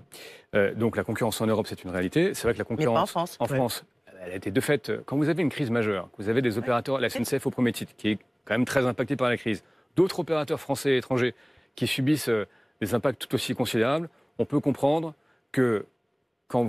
Euh, donc la concurrence en Europe, c'est une réalité. C'est vrai que la Mais pas en concurrence France. en Ouais. France, elle a été de fait, quand vous avez une crise majeure, que vous avez des opérateurs, la SNCF au premier titre, qui est quand même très impactée par la crise, d'autres opérateurs français et étrangers qui subissent euh, des impacts tout aussi considérables, on peut comprendre que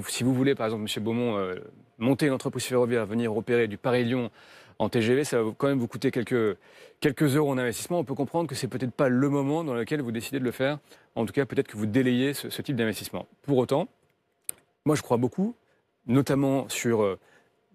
si vous voulez, par exemple, M. Beaumont, euh, monter une entreprise ferroviaire, venir opérer du Paris-Lyon en TGV, ça va quand même vous coûter quelques, quelques euros en investissement. On peut comprendre que c'est peut-être pas le moment dans lequel vous décidez de le faire. En tout cas, peut-être que vous délayez ce, type d'investissement. Pour autant, moi, je crois beaucoup, notamment sur euh,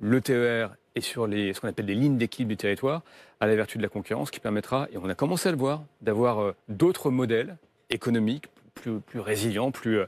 le TER et sur les, ce qu'on appelle des lignes d'équilibre du territoire, à la vertu de la concurrence, qui permettra, et on a commencé à le voir, d'avoir euh, d'autres modèles économiques plus, résilients, plus,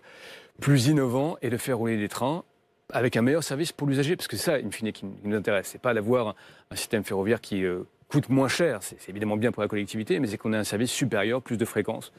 plus innovant et de faire rouler des trains avec un meilleur service pour l'usager, parce que c'est ça, in fine, qui nous intéresse. C'est pas d'avoir un système ferroviaire qui euh, coûte moins cher, c'est évidemment bien pour la collectivité, mais c'est qu'on ait un service supérieur, plus de fréquences,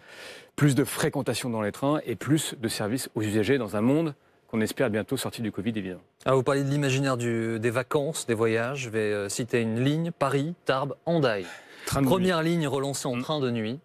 plus de fréquentation dans les trains et plus de services aux usagers dans un monde qu'on espère bientôt sortir du Covid, évidemment. Ah, vous parlez de l'imaginaire des vacances, des voyages. Je vais euh, citer une ligne, Paris, Tarbes, Hendaye. Première ligne relancée en mm. train de nuit.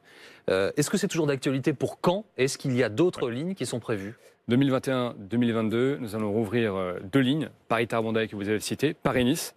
Euh, est-ce que c'est toujours d'actualité pour quand? Est-ce qu'il y a d'autres lignes qui sont prévues? 2021-2022, nous allons rouvrir euh, deux lignes, Paris-Tarbondaï que vous avez cité, Paris-Nice.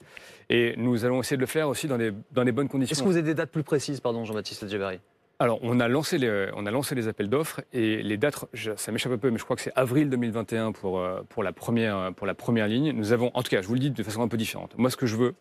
Et nous allons essayer de le faire aussi dans les bonnes conditions. Est-ce que vous avez des dates plus précises, pardon, Jean-Baptiste Djebari alors, on a lancé les, on a lancé les appels d'offres et les dates, ça m'échappe un peu, mais je crois que c'est avril 2021 pour, euh, pour, la première, pour la première ligne. Nous avons, en tout cas, je vous le dis de façon un peu différente. Moi, ce que je veux,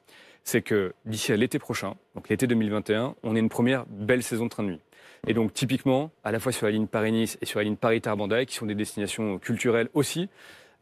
c'est que d'ici à l'été prochain, donc l'été 2021, on ait une première belle saison de train de nuit. Et donc, typiquement, à la fois sur la ligne Paris-Nice et sur la ligne Paris-Tarbes-Hendaye, qui sont des destinations culturelles aussi.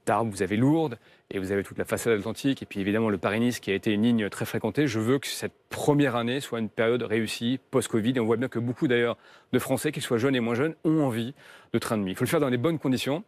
Tarbes, vous avez Lourdes et vous avez toute la façade atlantique. Et puis évidemment, le Paris-Nice qui a été une ligne très fréquentée. Je veux que cette première année soit une période réussie post-Covid. Et on voit bien que beaucoup d'ailleurs de Français, qu'ils soient jeunes et moins jeunes, ont envie de train de nuit. Il faut le faire dans les bonnes conditions.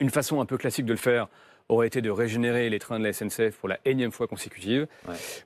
Une façon un peu classique de le faire aurait été de régénérer les trains de la SNCF pour la énième fois consécutive.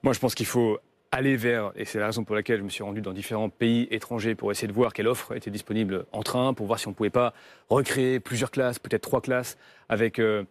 Moi, je pense qu'il faut aller vers, et c'est la raison pour laquelle je me suis rendu dans différents pays étrangers pour essayer de voir quelle offre était disponible en train, pour voir si on ne pouvait pas recréer plusieurs classes, peut-être trois classes, avec euh,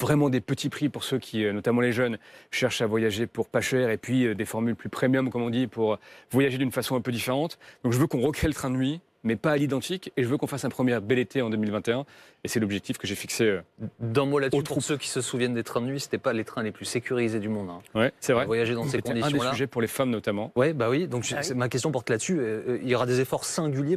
vraiment des petits prix pour ceux qui, euh, notamment les jeunes, cherchent à voyager pour pas cher, et puis euh, des formules plus premium, comme on dit, pour voyager d'une façon un peu différente. Donc je veux qu'on recrée le train de nuit mais pas à l'identique. Et je veux qu'on fasse un premier bel été en 2021. Et c'est l'objectif que j'ai fixé. Euh, D'un mot là-dessus, pour ceux qui se souviennent des trains de nuit, c'était pas les trains les plus sécurisés du monde. Hein. Oui, c'est vrai. Voyager dans ces conditions-là. un des sujets pour les femmes notamment. Ouais, bah oui. Donc ah ma question porte là-dessus. Euh, euh, il y aura des efforts singuliers,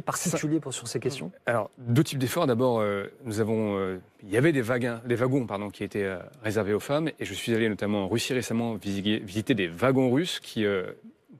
particuliers pour, sur ces questions? Alors, deux types d'efforts. D'abord, nous avons. il y avait des, wagons, des wagons pardon, qui étaient réservés aux femmes. Et je suis allé notamment en Russie récemment visiter, visiter des wagons russes qui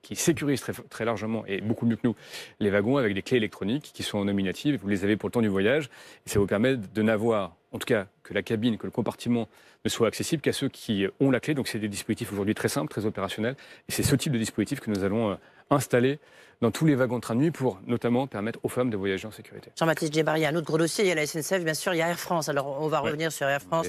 qui sécurise très, très, largement et beaucoup mieux que nous les wagons avec des clés électroniques qui sont nominatives. Vous les avez pour le temps du voyage et ça vous permet de n'avoir, en tout cas, que la cabine, que le compartiment ne soit accessible qu'à ceux qui ont la clé. Donc c'est des dispositifs aujourd'hui très simples, très opérationnels. Et c'est ce type de dispositif que nous allons euh, installer dans tous les wagons de train de nuit pour notamment permettre aux femmes de voyager en sécurité. Jean-Baptiste Djebari, il y a un autre gros dossier, il y a la SNCF, bien sûr, il y a Air France. Alors on va revenir sur Air France.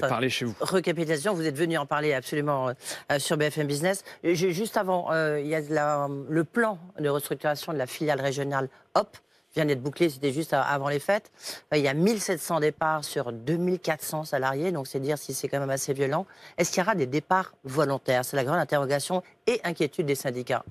Parlez chez vous. Recapitalisation, vous êtes venu en parler absolument euh, sur BFM Business. Juste avant, euh, il y a le plan de restructuration de la filiale régionale HOP vient d'être bouclé, c'était juste avant les fêtes. Il y a 1700 départs sur 2400 salariés, donc c'est dire si c'est quand même assez violent. Est-ce qu'il y aura des départs volontaires? C'est la grande interrogation et inquiétude des syndicats.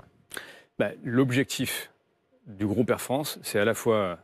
Bah, l'objectif du groupe Air France, c'est à la fois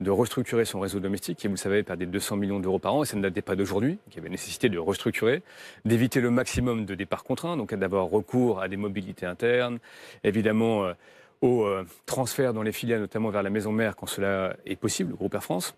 de restructurer son réseau domestique, qui, vous le savez, perdait 200 millions d'euros par an, et ça ne datait pas d'aujourd'hui, qui avait nécessité de restructurer, d'éviter le maximum de départs contraints, donc d'avoir recours à des mobilités internes, évidemment euh, au euh, transfert dans les filiales, notamment vers la maison mère, quand cela est possible, le groupe Air France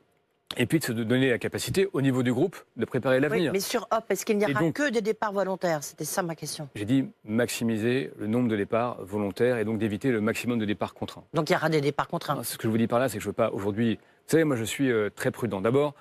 et puis de se donner la capacité au niveau du groupe de préparer l'avenir. mais sur Hop, est-ce qu'il n'y aura que des départs volontaires? C'était ça ma question. J'ai dit maximiser le nombre de départs volontaires et donc d'éviter le maximum de départs contraints. Donc il y aura des départs contraints. ce que je vous dis par là, c'est que je ne veux pas aujourd'hui. Vous savez, moi je suis euh, très prudent. D'abord,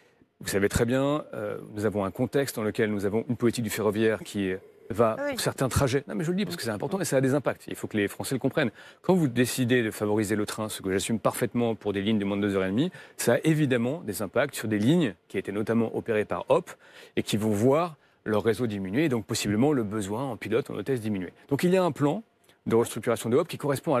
vous savez très bien, euh, nous avons un contexte dans lequel nous avons une politique du ferroviaire qui est va ah certains trajets. Non, mais je le dis parce que c'est important et ça a des impacts. Il faut que les Français le comprennent. Quand vous décidez de favoriser le train, ce que j'assume parfaitement pour des lignes de moins de 2h30, ça a évidemment des impacts sur des lignes qui étaient notamment opérées par HOP et qui vont voir leur réseau diminuer et donc possiblement le besoin en pilote, en hôtesse diminuer. Donc il y a un plan de restructuration de HOP qui correspond à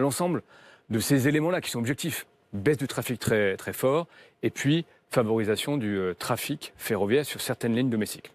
l'ensemble de ces éléments-là qui sont objectifs. Baisse du trafic très, très fort et puis favorisation du euh, trafic ferroviaire sur certaines lignes domestiques.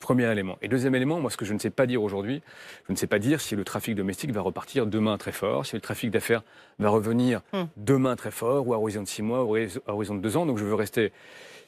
Premier élément. Et deuxième élément, moi, ce que je ne sais pas dire aujourd'hui, je ne sais pas dire si le trafic domestique va repartir demain très fort, si le trafic d'affaires va revenir hmm. demain très fort, ou à horizon de six mois, ou à horizon de deux ans. Donc je veux rester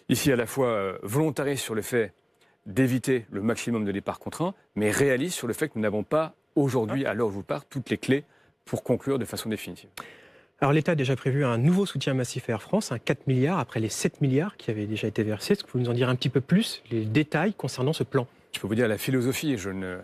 ici à la fois euh, volontariste sur le fait d'éviter le maximum de départs contraints, mais réaliste sur le fait que nous n'avons pas aujourd'hui, à l'heure où je vous parle, toutes les clés pour conclure de façon définitive. Alors l'État a déjà prévu un nouveau soutien massif à Air France, un 4 milliards après les 7 milliards qui avaient déjà été versés. Est-ce que vous pouvez nous en dire un petit peu plus, les détails concernant ce plan? Je peux vous dire la philosophie, je ne,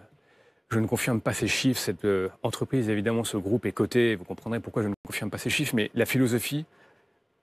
je ne confirme pas ces chiffres. Cette euh, entreprise, évidemment, ce groupe est coté, vous comprendrez pourquoi je ne confirme pas ces chiffres, mais la philosophie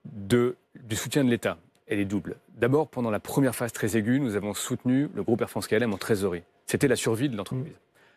du soutien de l'État, elle est double. D'abord, pendant la première phase très aiguë, nous avons soutenu le groupe Air France KLM en trésorerie. C'était la survie de l'entreprise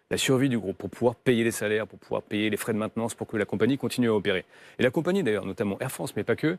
la survie du groupe, pour pouvoir payer les salaires, pour pouvoir payer les frais de maintenance, pour que la compagnie continue à opérer. Et la compagnie, d'ailleurs, notamment Air France, mais pas que,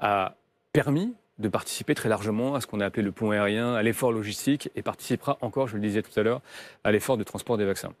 a permis de participer très largement à ce qu'on a appelé le pont aérien, à l'effort logistique, et participera encore, je le disais tout à l'heure, à l'effort de transport des vaccins.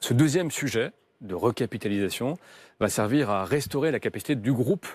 Ce deuxième sujet de recapitalisation va servir à restaurer la capacité du groupe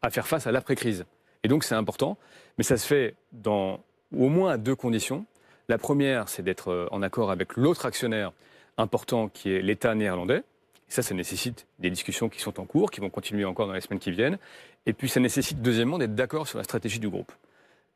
à faire face à l'après-crise. Et donc c'est important, mais ça se fait dans au moins deux conditions. La première, c'est d'être en accord avec l'autre actionnaire important qui est l'État néerlandais. Et ça, ça nécessite des discussions qui sont en cours, qui vont continuer encore dans les semaines qui viennent. Et puis, ça nécessite, deuxièmement, d'être d'accord sur la stratégie du groupe.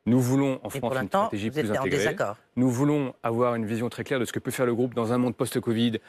Nous voulons en France une stratégie plus intégrée. Nous voulons avoir une vision très claire de ce que peut faire le groupe dans un monde post-Covid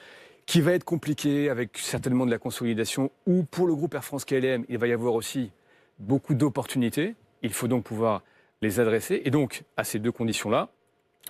qui va être compliqué avec certainement de la consolidation où pour le groupe Air France KLM, il va y avoir aussi beaucoup d'opportunités. Il faut donc pouvoir les adresser. Et donc, à ces deux conditions-là,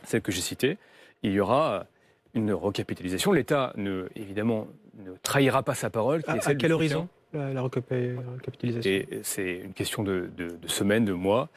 celles que j'ai citées, il y aura une recapitalisation. L'État, ne, évidemment, ne trahira pas sa parole. à, quel horizon la, recapitalisation? C'est une question de, semaines, de mois.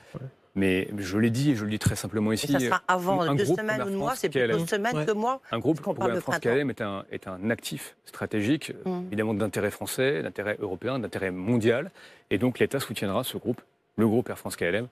Mais je l'ai dit et je le dis très simplement ici. ça sera avant deux semaines ou de mois, c'est plutôt semaines que mois. Un groupe comme France KLM est un, est un actif stratégique, mm. évidemment d'intérêt français, d'intérêt européen, d'intérêt mondial. Et donc l'État soutiendra ce groupe, le groupe Air France KLM,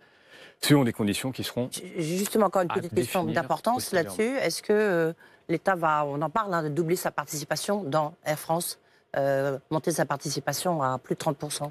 selon des conditions qui seront. Justement, encore une petite question d'importance là-dessus. Est-ce que euh, l'État va, on en parle, hein, de doubler sa participation dans Air France, euh, monter sa participation à plus de 30%.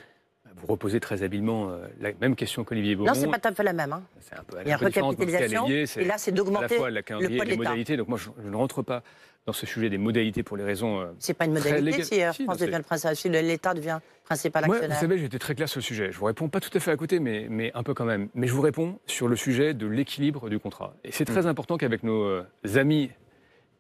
Vous reposez très habilement euh, la même question qu'Olivier Beaumont. Non, c'est pas tout à fait la même. Hein. C'est un peu Il y a recapitalisation, et là, c'est d'augmenter le poids de les modalités. Donc moi, je, ne rentre pas dans ce sujet des modalités pour les raisons. Euh, c'est pas une modalité si Air France devient le l'État devient principal actionnaire. Moi, vous savez, j'étais très clair sur le sujet. Je vous réponds pas tout à fait à côté, mais, mais un peu quand même. Mais je vous réponds sur le sujet de l'équilibre du contrat. Et c'est très mm. important qu'avec nos amis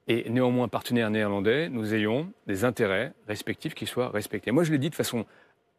et néanmoins partenaires néerlandais, nous ayons des intérêts respectifs qui soient respectés. Moi, je l'ai dit de façon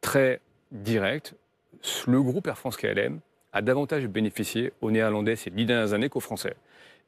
très directe, le groupe Air France KLM a davantage bénéficié aux Néerlandais ces dix dernières années qu'aux Français.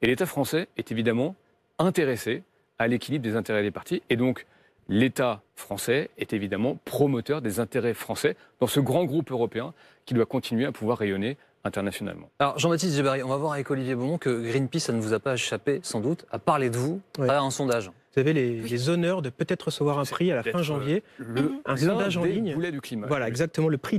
Et l'État français est évidemment intéressé à l'équilibre des intérêts des partis. Et donc, l'État français est évidemment promoteur des intérêts français dans ce grand groupe européen qui doit continuer à pouvoir rayonner internationalement. Alors Jean-Baptiste Gébari, on va voir avec Olivier Beaumont que Greenpeace, ça ne vous a pas échappé sans doute, à parler de vous à un sondage. Vous avez les, honneurs de peut-être recevoir un prix à la fin janvier. Le, un sondage en ligne. Boulets du climat. Voilà, exactement, le prix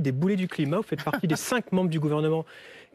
des boulets du climat. Vous faites partie des cinq membres du gouvernement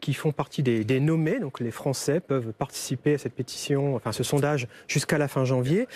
qui font partie des, des, nommés. Donc les Français peuvent participer à cette pétition, enfin ce sondage jusqu'à la fin janvier.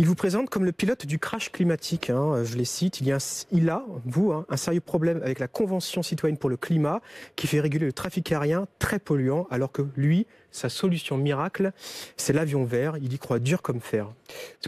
Il vous présente comme le pilote du crash climatique. Hein, je les cite. Il, y a, il a, vous, hein, un sérieux problème avec la Convention citoyenne pour le climat qui fait réguler le trafic aérien très polluant, alors que lui, sa solution miracle, c'est l'avion vert. Il y croit dur comme fer.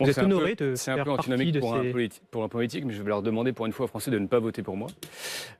vous êtes honoré de C'est un peu antinomique pour, un politique, pour un politique, mais je vais leur demander pour une fois aux Français de ne pas voter pour moi.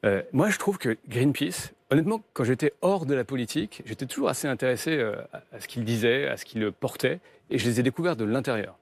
Euh, moi, je trouve que Greenpeace, honnêtement, quand j'étais hors de la politique, j'étais toujours assez intéressé euh, à ce qu'ils disaient, à ce qu'ils portaient, et je les ai découverts de l'intérieur.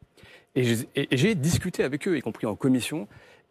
Et j'ai discuté avec eux, y compris en commission.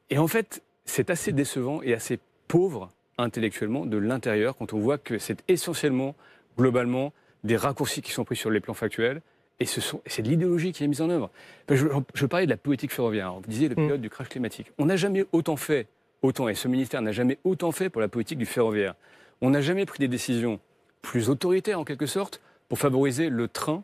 Et en fait, c'est assez décevant et assez pauvre intellectuellement de l'intérieur quand on voit que c'est essentiellement, globalement, des raccourcis qui sont pris sur les plans factuels. Et c'est de l'idéologie qui est mise en œuvre. Je, je, parlais de la politique ferroviaire. Vous disiez le mm. pilote du crash climatique. On n'a jamais autant fait, autant, et ce ministère n'a jamais autant fait pour la politique du ferroviaire. On n'a jamais pris des décisions plus autoritaires, en quelque sorte, pour favoriser le train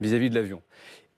vis-à-vis -vis de l'avion.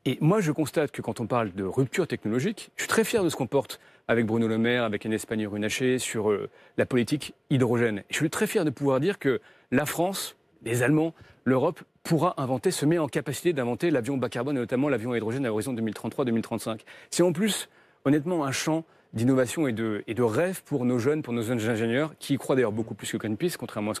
Et moi, je constate que quand on parle de rupture technologique, je suis très fier de ce qu'on porte avec Bruno Le Maire, avec Agnès Pannier-Runacher sur euh, la politique hydrogène. je suis très fier de pouvoir dire que la France, les Allemands, l'Europe pourra inventer, se met en capacité d'inventer l'avion bas carbone et notamment l'avion à hydrogène à l'horizon 2033-2035. C'est en plus, honnêtement, un champ d'innovation et de, et de rêve pour nos jeunes, pour nos jeunes ingénieurs, qui y croient d'ailleurs beaucoup plus que Greenpeace, contrairement à ce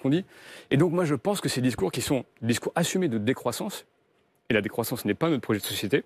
qu'on dit. Et donc moi, je pense que ces discours qui sont des discours assumés de décroissance, et la décroissance n'est pas notre projet de société,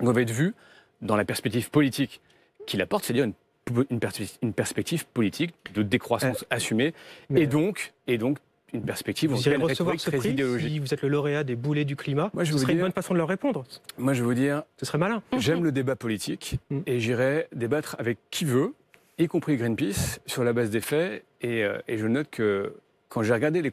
doivent être vus dans la perspective politique qu'il apporte, c'est-à-dire une, une, perspective politique de décroissance euh, assumée, et donc, et donc une perspective vous irez recevoir ce prix si vous êtes le lauréat des boulets du climat. Moi, je ce serait une bonne façon de leur répondre. Moi, je veux dire, ce serait malin. J'aime le débat politique mm. et j'irai débattre avec qui veut y compris Greenpeace, sur la base des faits. Et, et je note que quand j'ai regardé les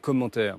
commentaires,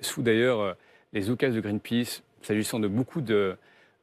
sous d'ailleurs les occasions de Greenpeace, s'agissant de beaucoup de,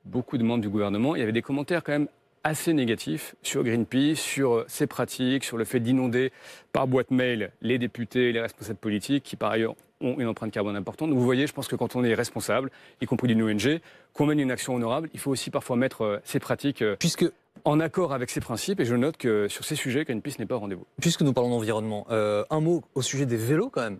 beaucoup de membres du gouvernement, il y avait des commentaires quand même assez négatifs sur Greenpeace, sur ses pratiques, sur le fait d'inonder par boîte mail les députés les responsables politiques qui par ailleurs ont une empreinte carbone importante. Donc vous voyez, je pense que quand on est responsable, y compris d'une ONG, qu'on mène une action honorable, il faut aussi parfois mettre euh, ses pratiques euh, Puisque... en accord avec ses principes. Et je note que sur ces sujets, Greenpeace n'est pas au rendez-vous. Puisque nous parlons d'environnement, euh, un mot au sujet des vélos quand même.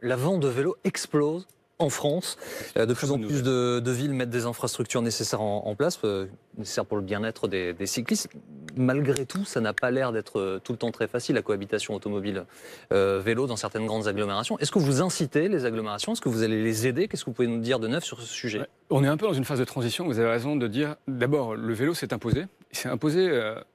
La vente de vélos explose en France. Euh, de plus en plus de, villes mettent des infrastructures nécessaires en, place, euh, nécessaires pour le bien-être des, cyclistes. Malgré tout, ça n'a pas l'air d'être euh, tout le temps très facile, la cohabitation automobile-vélo dans certaines grandes agglomérations. Est-ce que vous incitez les agglomérations? Est-ce que vous allez les aider? Qu'est-ce que vous pouvez nous dire de neuf sur ce sujet? On est un peu dans une phase de transition. Vous avez raison de dire, d'abord, le vélo s'est imposé. Il s'est imposé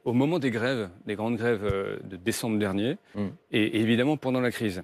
au moment des grèves, des grandes grèves de décembre dernier, mmh. et évidemment pendant la crise.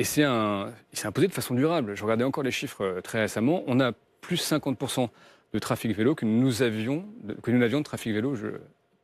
Et c'est imposé de façon durable. Je regardais encore les chiffres euh, très récemment. On a plus 50% de trafic vélo que nous avions, que nous n'avions de trafic vélo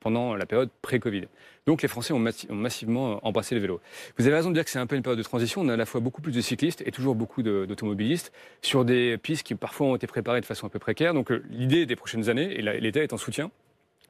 pendant la période pré-Covid. Donc les Français ont, massivement euh, embrassé le vélo. Vous avez raison de dire que c'est un peu une période de transition. On a à la fois beaucoup plus de cyclistes et toujours beaucoup d'automobilistes sur des pistes qui parfois ont été préparées de façon un peu précaire. Donc euh, l'idée des prochaines années, et l'État est en soutien,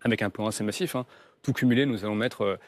avec un plan assez massif, hein, tout cumulé, nous allons mettre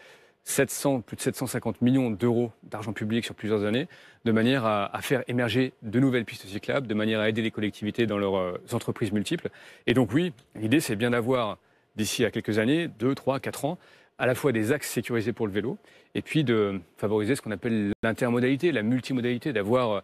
700, plus de 750 millions d'euros d'argent public sur plusieurs années, de manière à, faire émerger de nouvelles pistes cyclables, de manière à aider les collectivités dans leurs euh, entreprises multiples. Et donc oui, l'idée c'est bien d'avoir d'ici à quelques années, 2, 3, 4 ans, à la fois des axes sécurisés pour le vélo, et puis de favoriser ce qu'on appelle l'intermodalité, la multimodalité, d'avoir euh,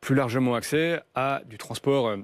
plus largement accès à du transport euh,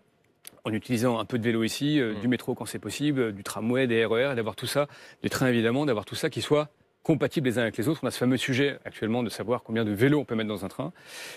en utilisant un peu de vélo ici, mmh. du métro quand c'est possible, du tramway, des RER, e d'avoir tout ça, des trains évidemment, d'avoir tout ça qui soit compatibles les uns avec les autres. On a ce fameux sujet actuellement de savoir combien de vélos on peut mettre dans un train.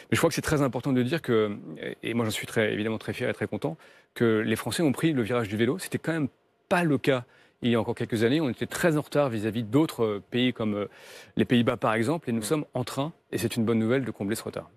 Mais je crois que c'est très important de dire que, et moi j'en suis très, évidemment très fier et très content, que les Français ont pris le virage du vélo. C'était quand même pas le cas il y a encore quelques années. On était très en retard vis-à-vis d'autres pays comme euh, les Pays-Bas par exemple, et nous sommes en train, et c'est une bonne nouvelle, de combler ce retard.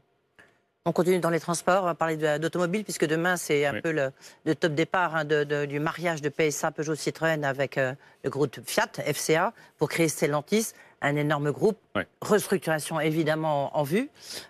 On continue dans les transports, on va parler d'automobile, puisque demain, c'est un peu le, top départ hein, du mariage de PSA Peugeot Citroën avec euh, le groupe Fiat, FCA, pour créer Stellantis, un énorme groupe. Restructuration évidemment en, vue.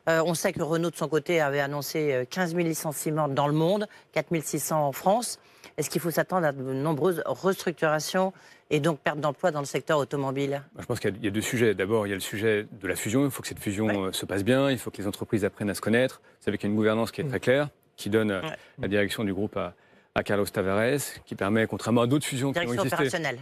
Euh, on sait que Renault, de son côté, avait annoncé 15 euh, 000 licenciements dans le monde, 4 600 en France. Est-ce qu'il faut s'attendre à de nombreuses restructurations et donc perte d'emploi dans le secteur automobile? Je pense qu'il y, a deux sujets. D'abord, il y a le sujet de la fusion. Il faut que cette fusion euh, se passe bien. Il faut que les entreprises apprennent à se connaître. Vous savez qu'il y a une gouvernance qui est très mm. claire, qui donne euh, la direction du groupe à, Carlos Tavares, qui permet, contrairement à d'autres fusions qui ont existé... opérationnelle.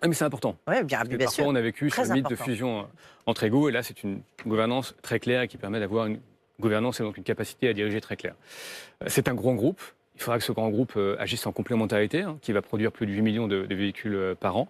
Ah, mais c'est important. Oui, bien, Parce que parfois, on a vécu ce mythe de fusion euh, entre égaux, et là, c'est une gouvernance très claire et qui permet d'avoir une gouvernance et donc une capacité à diriger très claire. C'est un grand groupe il faudra que ce grand groupe euh, agisse en complémentarité, hein, qui va produire plus de 8 millions de, véhicules euh, par an.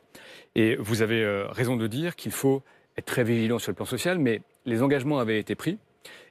Et vous avez euh, raison de dire qu'il faut être très vigilant sur le plan social, mais les engagements avaient été pris.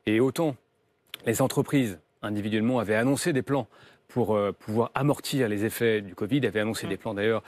Et autant les entreprises individuellement avaient annoncé des plans pour pouvoir amortir les effets du Covid, avaient annoncé des plans d'ailleurs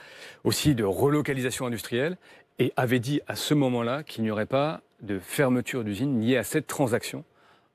aussi de relocalisation industrielle, et avaient dit à ce moment-là qu'il n'y aurait pas de fermeture d'usine liée à cette transaction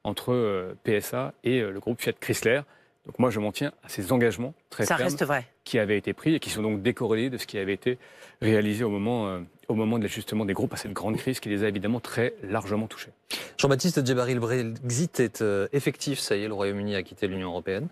entre PSA et le groupe Fiat Chrysler. Donc moi, je m'en tiens à ces engagements très Ça reste vrai. qui avaient été pris et qui sont donc décorrélés de ce qui avait été réalisé au moment, euh, au moment de l'ajustement des groupes à cette grande crise qui les a évidemment très largement touchés. Jean-Baptiste Djebari, le Brexit est euh, effectif, ça y est, le Royaume-Uni a quitté l'Union européenne.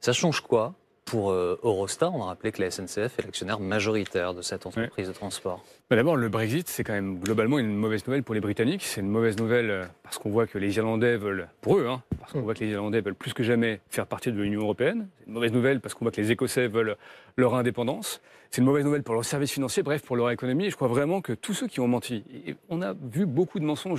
Ça change quoi pour euh, Eurostar, on a rappelé que la SNCF est l'actionnaire majoritaire de cette entreprise de transport. D'abord, le Brexit, c'est quand même globalement une mauvaise nouvelle pour les Britanniques. C'est une mauvaise nouvelle euh, parce qu'on voit que les Irlandais veulent, pour eux, hein, parce qu'on voit que les Irlandais veulent plus que jamais faire partie de l'Union européenne. C'est une mauvaise nouvelle parce qu'on voit que les Écossais veulent leur indépendance. C'est une mauvaise nouvelle pour leurs services financiers, bref, pour leur économie. Et je crois vraiment que tous ceux qui ont menti, on a vu beaucoup de mensonges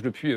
depuis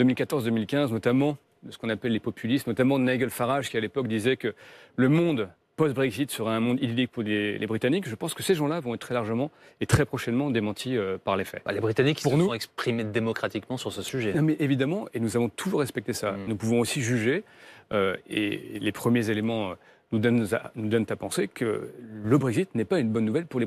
2014-2015, euh, notamment de ce qu'on appelle les populistes, notamment Nigel Farage qui à l'époque disait que le monde post-Brexit sera un monde idyllique pour les, Britanniques, je pense que ces gens-là vont être très largement et très prochainement démentis euh, par les faits. Bah, les Britanniques pour se nous, sont exprimés démocratiquement sur ce sujet. mais évidemment, et nous avons toujours respecté ça. Mm. Nous pouvons aussi juger, euh, et les premiers éléments euh, nous donnent, à, nous donnent à penser que le Brexit n'est pas une bonne nouvelle pour les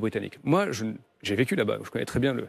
Britanniques. Moi, j'ai vécu là-bas, je connais très bien le,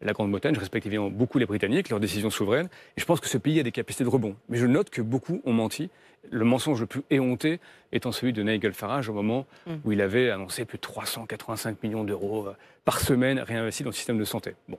la Grande-Bretagne. Je respecte évidemment beaucoup les Britanniques, leurs décisions souveraines. Et je pense que ce pays a des capacités de rebond. Mais je note que beaucoup ont menti. Le mensonge le plus éhonté étant celui de Nigel Farage au moment où il avait annoncé plus de 385 millions d'euros euh, par semaine réinvestis dans le système de santé. Bon,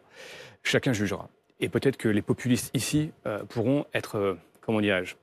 chacun jugera. et peut-être que les populistes ici pourront être, comment dirais-je,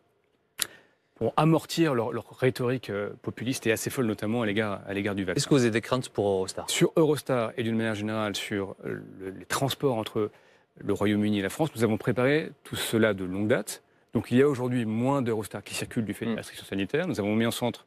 amortir leur, rhétorique euh, populiste et assez folle, notamment à l'égard, du vaccin. Est-ce que vous avez des craintes pour Eurostar? Sur Eurostar et d'une manière générale sur euh, les transports entre le Royaume-Uni et la France, nous avons préparé tout cela de longue date. Donc il y a aujourd'hui moins d'Eurostar qui circulent du fait des mm. restrictions sanitaires. Nous avons mis en, centre,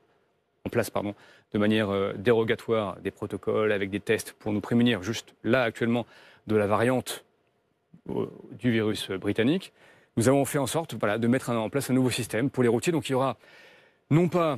en place pardon, de manière euh, dérogatoire des protocoles avec des tests pour nous prémunir juste là actuellement de la variante du virus britannique nous avons fait en sorte voilà, de mettre en place un nouveau système pour les routiers. Donc il y aura non pas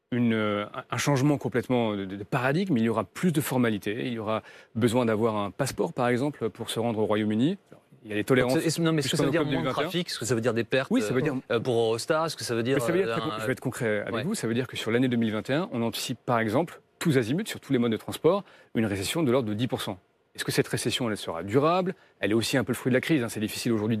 une, un changement complètement de, paradigme, mais il y aura plus de formalités. Il y aura besoin d'avoir un passeport, par exemple, pour se rendre au Royaume-Uni. Il y a des tolérances. non, mais est-ce que ça veut dire moins de trafic? Est-ce que ça veut dire des pertes oui, ça veut dire... Euh, pour Eurostar? Est-ce que ça veut dire. Ça veut dire euh, Je vais être concret avec vous. Ça veut dire que sur l'année 2021, on anticipe, par exemple, tous azimuts, sur tous les modes de transport, une récession de l'ordre de 10%. Est-ce que cette récession, elle sera durable? Elle est aussi un peu le fruit de la crise. Hein. C'est difficile aujourd'hui de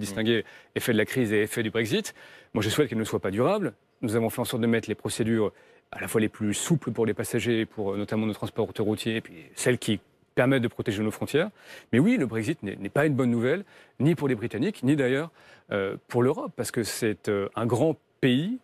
distinguer effet de la crise et effet du Brexit. Moi, je souhaite qu'elle ne soit pas durable. Nous avons fait en sorte de mettre les procédures à la fois les plus souples pour les passagers, pour euh, notamment nos transports autoroutiers, et puis celles qui permettent de protéger nos frontières. Mais oui, le Brexit n'est pas une bonne nouvelle, ni pour les Britanniques, ni d'ailleurs euh, pour l'Europe, parce que c'est euh, un grand pays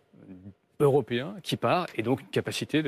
européen qui part, et donc une capacité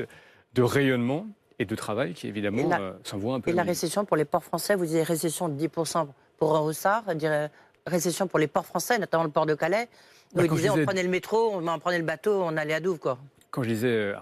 de rayonnement et de travail qui évidemment euh, s'envoie un peu. Et la récession pour les ports français, vous disiez récession de 10% pour Eurostar, récession pour les ports français, notamment le port de Calais. Vous bah, disiez on prenait le métro, on prenait le bateau, on allait à Douvres quoi. Quand je disais, euh,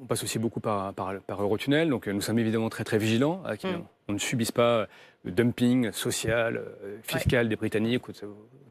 on passe aussi beaucoup par, par, Eurotunnel, donc euh, nous sommes évidemment très très vigilants. à mm. On ne subisse pas le dumping social, fiscal des Britanniques, au,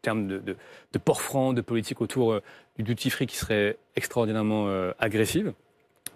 terme de, de, port franc, de politique autour du duty free qui serait extraordinairement agressive.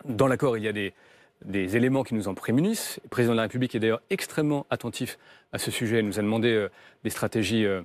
Dans l'accord, il y a des, des éléments qui nous en prémunissent. Le président de la République est d'ailleurs extrêmement attentif à ce sujet. Il nous a demandé euh, des stratégies, euh,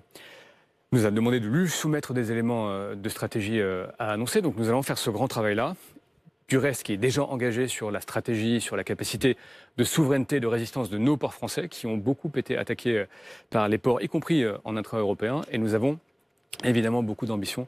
nous a demandé de lui soumettre des éléments euh, de stratégie à annoncer. Donc nous allons faire ce grand travail-là. Du reste, qui est déjà engagé sur la stratégie, sur la capacité de souveraineté, de résistance de nos ports français, qui ont beaucoup été attaqués par les ports, y compris en intra-européen. Et nous avons évidemment beaucoup d'ambition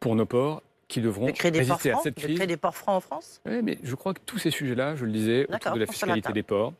pour nos ports qui devront créer des résister à cette crise. créer des ports francs en France? Oui, mais je crois que tous ces sujets-là, je le disais, autour de la fiscalité des ports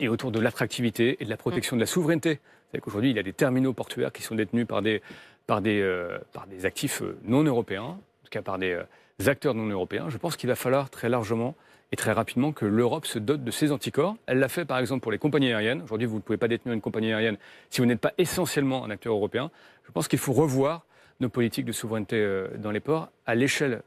et autour de l'attractivité et de la protection de la souveraineté. Savez qu'aujourd'hui, il y a des terminaux portuaires qui sont détenus par des, par des, euh, par des actifs euh, non européens, en tout cas par des euh, acteurs non européens. Je pense qu'il va falloir très largement et très rapidement que l'Europe se dote de ses anticorps. Elle l'a fait par exemple pour les compagnies aériennes. Aujourd'hui, vous ne pouvez pas détenir une compagnie aérienne si vous n'êtes pas essentiellement un acteur européen. Je pense qu'il faut revoir nos politiques de souveraineté euh, dans les ports à l'échelle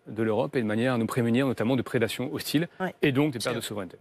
de l'Europe et de manière à nous prémunir notamment de prédations hostiles et donc des pertes de souveraineté.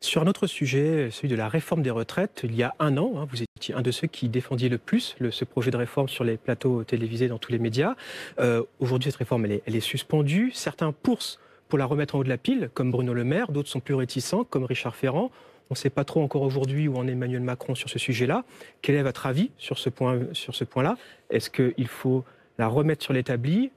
Sur un autre sujet, celui de la réforme des retraites, il y a un an, hein, vous étiez un de ceux qui défendiez le plus ce projet de réforme sur les plateaux télévisés dans tous les médias. Euh, aujourd'hui, cette réforme, elle est, elle est, suspendue. Certains poussent pour la remettre en haut de la pile, comme Bruno Le Maire. D'autres sont plus réticents, comme Richard Ferrand. On ne sait pas trop encore aujourd'hui où en est Emmanuel Macron sur ce sujet-là. Quel est votre avis sur ce point-là? Point Est-ce qu'il faut la remettre sur l'établi,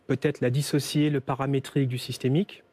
peut-être la dissocier, le paramétrique du systémique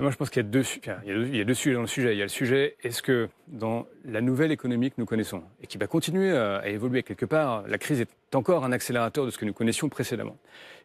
moi, je pense qu'il y, a deux, il y a deux sujets dans le sujet. Il y a le sujet, est-ce que dans la nouvelle économie que nous connaissons, et qui va continuer à, évoluer quelque part, la crise est encore un accélérateur de ce que nous connaissions précédemment.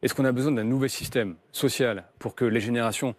Est-ce qu'on a besoin d'un nouvel système social pour que les générations,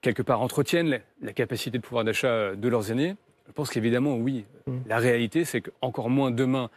quelque part, entretiennent la capacité de pouvoir d'achat de leurs aînés? Je pense qu'évidemment, oui. Mmh. La réalité, c'est qu'encore moins demain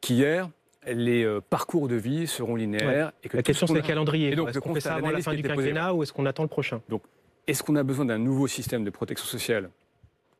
qu'hier, les euh, parcours de vie seront linéaires. Et que la question, c'est le calendrier. Est-ce qu'on fait ça avant la fin du quinquennat ou est-ce qu'on attend le prochain? Donc, est-ce qu'on a besoin d'un nouveau système de protection sociale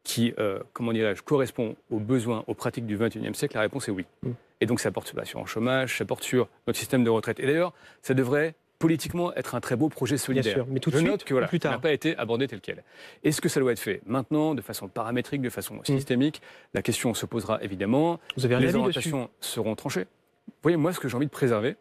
qui, euh, comment dirais-je, correspond aux besoins, aux pratiques du XXIe siècle? La réponse est oui. Mm. Et donc, ça porte sur l'assurance chômage, ça porte sur notre système de retraite. Et d'ailleurs, ça devrait politiquement être un très beau projet solidaire. Bien sûr, mais tout de Je note que voilà, plus tard. n'a pas été abordé tel quel. Est-ce que ça doit être fait maintenant, de façon paramétrique, de façon mm. systémique? La question se posera évidemment. Vous avez Les orientations seront tranchées. Vous voyez, moi, ce que j'ai envie de préserver,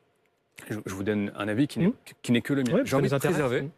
je, vous donne un avis qui n'est mmh. que le mien. j'ai envie de préserver mmh.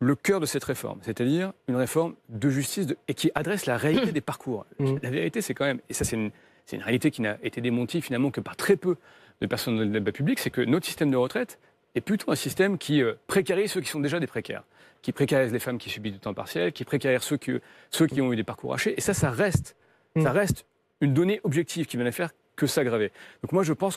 le cœur de cette réforme, c'est-à-dire une réforme de justice et qui adresse la réalité mmh. des parcours. La vérité, c'est quand même, et ça, c'est une, une, réalité qui n'a été démontie finalement que par très peu de personnes dans le débat public, c'est que notre système de retraite est plutôt un système qui euh, précarise ceux qui sont déjà des précaires, qui précarise les femmes qui subissent du temps partiel, qui précarise ceux qui, ceux qui ont eu des parcours hachés. Et ça, ça reste, ça reste une donnée objective qui vient faire que s'aggraver. Donc moi, je pense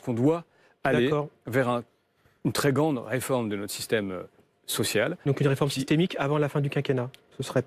qu'on doit aller vers une très grande réforme de notre système euh, social. Donc une réforme systémique avant la fin du quinquennat. Ce serait.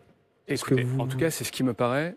En tout cas, c'est ce qui me paraît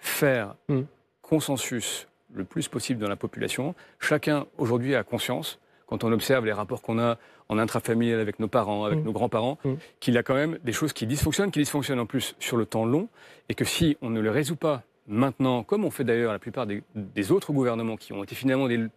faire hmm. consensus le plus possible dans la population. Chacun aujourd'hui a conscience, quand on observe les rapports qu'on a en intrafamilial avec nos parents, avec mmh. nos grands-parents, mmh. qu'il y a quand même des choses qui dysfonctionnent, qui dysfonctionnent en plus sur le temps long, et que si on ne les résout pas maintenant, comme on fait d'ailleurs la plupart des, autres gouvernements qui ont été finalement des,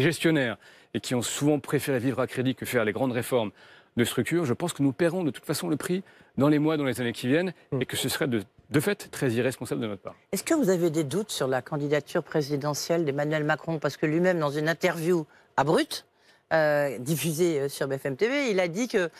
gestionnaires et qui ont souvent préféré vivre à crédit que faire les grandes réformes de structure, je pense que nous paierons de toute façon le prix dans les mois, dans les années qui viennent, et que ce serait de, de fait très irresponsable de notre part. Est-ce que vous avez des doutes sur la candidature présidentielle d'Emmanuel Macron? Parce que lui-même, dans une interview à Brut, euh, diffusée euh, sur BFM TV, il a dit que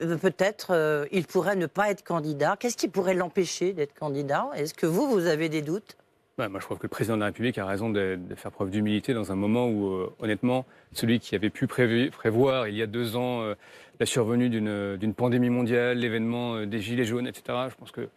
euh, peut-être il pourrait ne pas être candidat. Qu'est-ce qui pourrait l'empêcher d'être candidat? Est-ce que vous, vous avez des doutes? Moi, je crois que le président de la République a raison de, faire preuve d'humilité dans un moment où, honnêtement, celui qui avait pu prévoir il y a deux ans la survenue d'une pandémie mondiale, l'événement des Gilets jaunes, etc., je pense que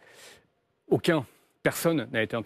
aucun, personne n'a été,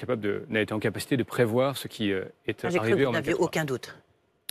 été, en capacité de prévoir ce qui est ah, arrivé en Vous n'avez aucun doute.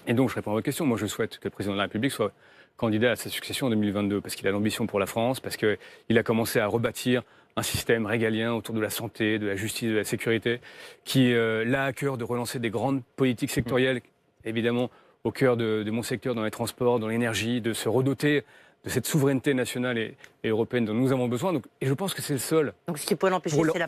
Et donc, je réponds à votre question. Moi, je souhaite que le président de la République soit candidat à sa succession en 2022, parce qu'il a l'ambition pour la France, parce qu'il a commencé à rebâtir un système régalien autour de la santé, de la justice, de la sécurité, qui euh, l'a à cœur de relancer des grandes politiques sectorielles, évidemment au cœur de, mon secteur, dans les transports, dans l'énergie, de se redoter de cette souveraineté nationale et, européenne dont nous avons besoin. Donc, et je pense que c'est le seul. Donc ce qui peut l'empêcher, c'est la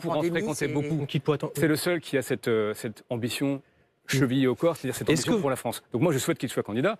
pandémie. C'est le seul qui a cette, euh, cette ambition chevillé au corps, c'est-à-dire cette ambition pour la France. Donc moi, je souhaite qu'il soit candidat.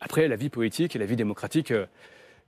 Après, la vie politique et la vie démocratique euh,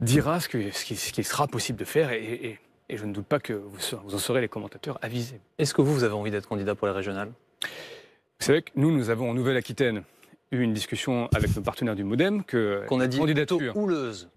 dira ce, que, ce, qui, sera possible de faire et, je ne doute pas que vous, vous en serez les commentateurs avisés. Est-ce que vous, vous avez envie d'être candidat pour les régionales Vous savez que nous, nous avons en Nouvelle-Aquitaine eu une discussion avec nos partenaires du MoDem que qu'on a dit candidature houleuse.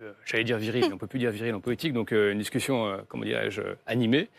Euh, j'allais dire viril, on ne peut plus dire viril en politique, donc euh, une discussion, comment dirais-je, animée.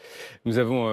Nous avons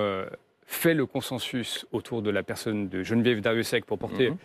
fait le consensus autour de la personne de Geneviève Dariussec pour porter mhm.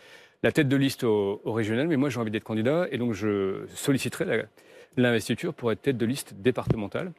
la tête de liste au, régional, mais moi j'ai envie d'être candidat et donc je solliciterai l'investiture pour être tête de liste départementale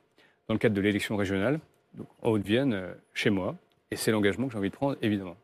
dans le cadre de l'élection régionale, donc en Haute-Vienne, euh, chez moi. Et c'est l'engagement que j'ai envie de prendre, évidemment.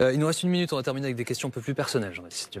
Euh, il nous reste une minute, on va terminer avec des questions un peu plus personnelles, Jean-Baptiste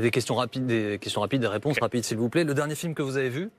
des questions rapides, des questions rapides, des réponses rapides, s'il vous plaît. Le dernier film que vous avez vu?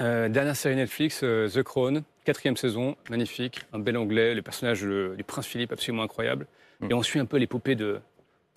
Euh, Dernière série Netflix, euh, The Crown, quatrième saison, magnifique, un bel anglais, le personnage du prince Philippe absolument incroyable. Mm. Et on suit un peu l'épopée de,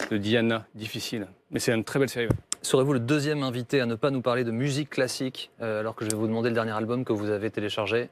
de Diana, difficile. Mais c'est une très belle série. Serez-vous le deuxième invité à ne pas nous parler de musique classique, euh, alors que je vais vous demander le dernier album que vous avez téléchargé?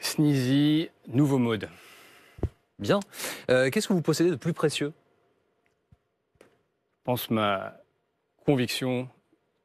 Sneezy, Nouveau Mode. Bien. Qu'est-ce que vous possédez de plus précieux? Je pense ma, conviction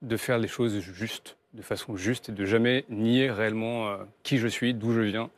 de faire les choses justes, de façon juste, et de jamais nier réellement euh, qui je suis, d'où je viens.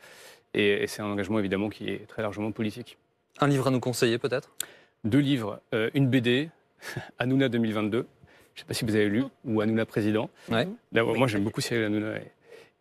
Et, c'est un engagement évidemment qui est très largement politique. Un livre à nous conseiller peut-être? Deux livres, euh, une BD, Hanouna 2022. Je ne sais pas si vous avez lu, ou Hanouna Président. Ouais. Moi j'aime beaucoup Cyril Hanouna. Et,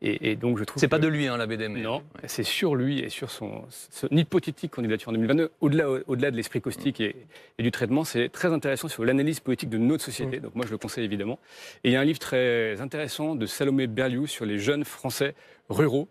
donc je trouve. C'est pas de lui hein, la BD, mais non, c'est sur lui et sur son, hypothétique candidature en 2022. Au-delà, au-delà de l'esprit caustique et, du traitement, c'est très intéressant sur l'analyse politique de notre société. Mm. Donc moi je le conseille évidemment. Et il y a un livre très intéressant de Salomé Berliou sur les jeunes Français ruraux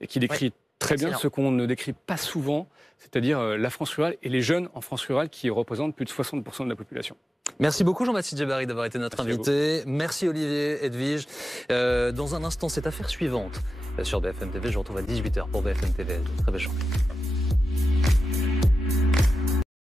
et qui décrit très bien ce qu'on ne décrit pas souvent, c'est-à-dire euh, la France rurale et les jeunes en France rurale qui représentent plus de 60% de la population. Merci beaucoup Jean-Baptiste Djebari d'avoir été notre invité. Merci Olivier Edwige. Euh, dans un instant, cette affaire suivante euh, sur BFM TV. Je vous retrouve à 18h pour BFM TV. Très belle journée.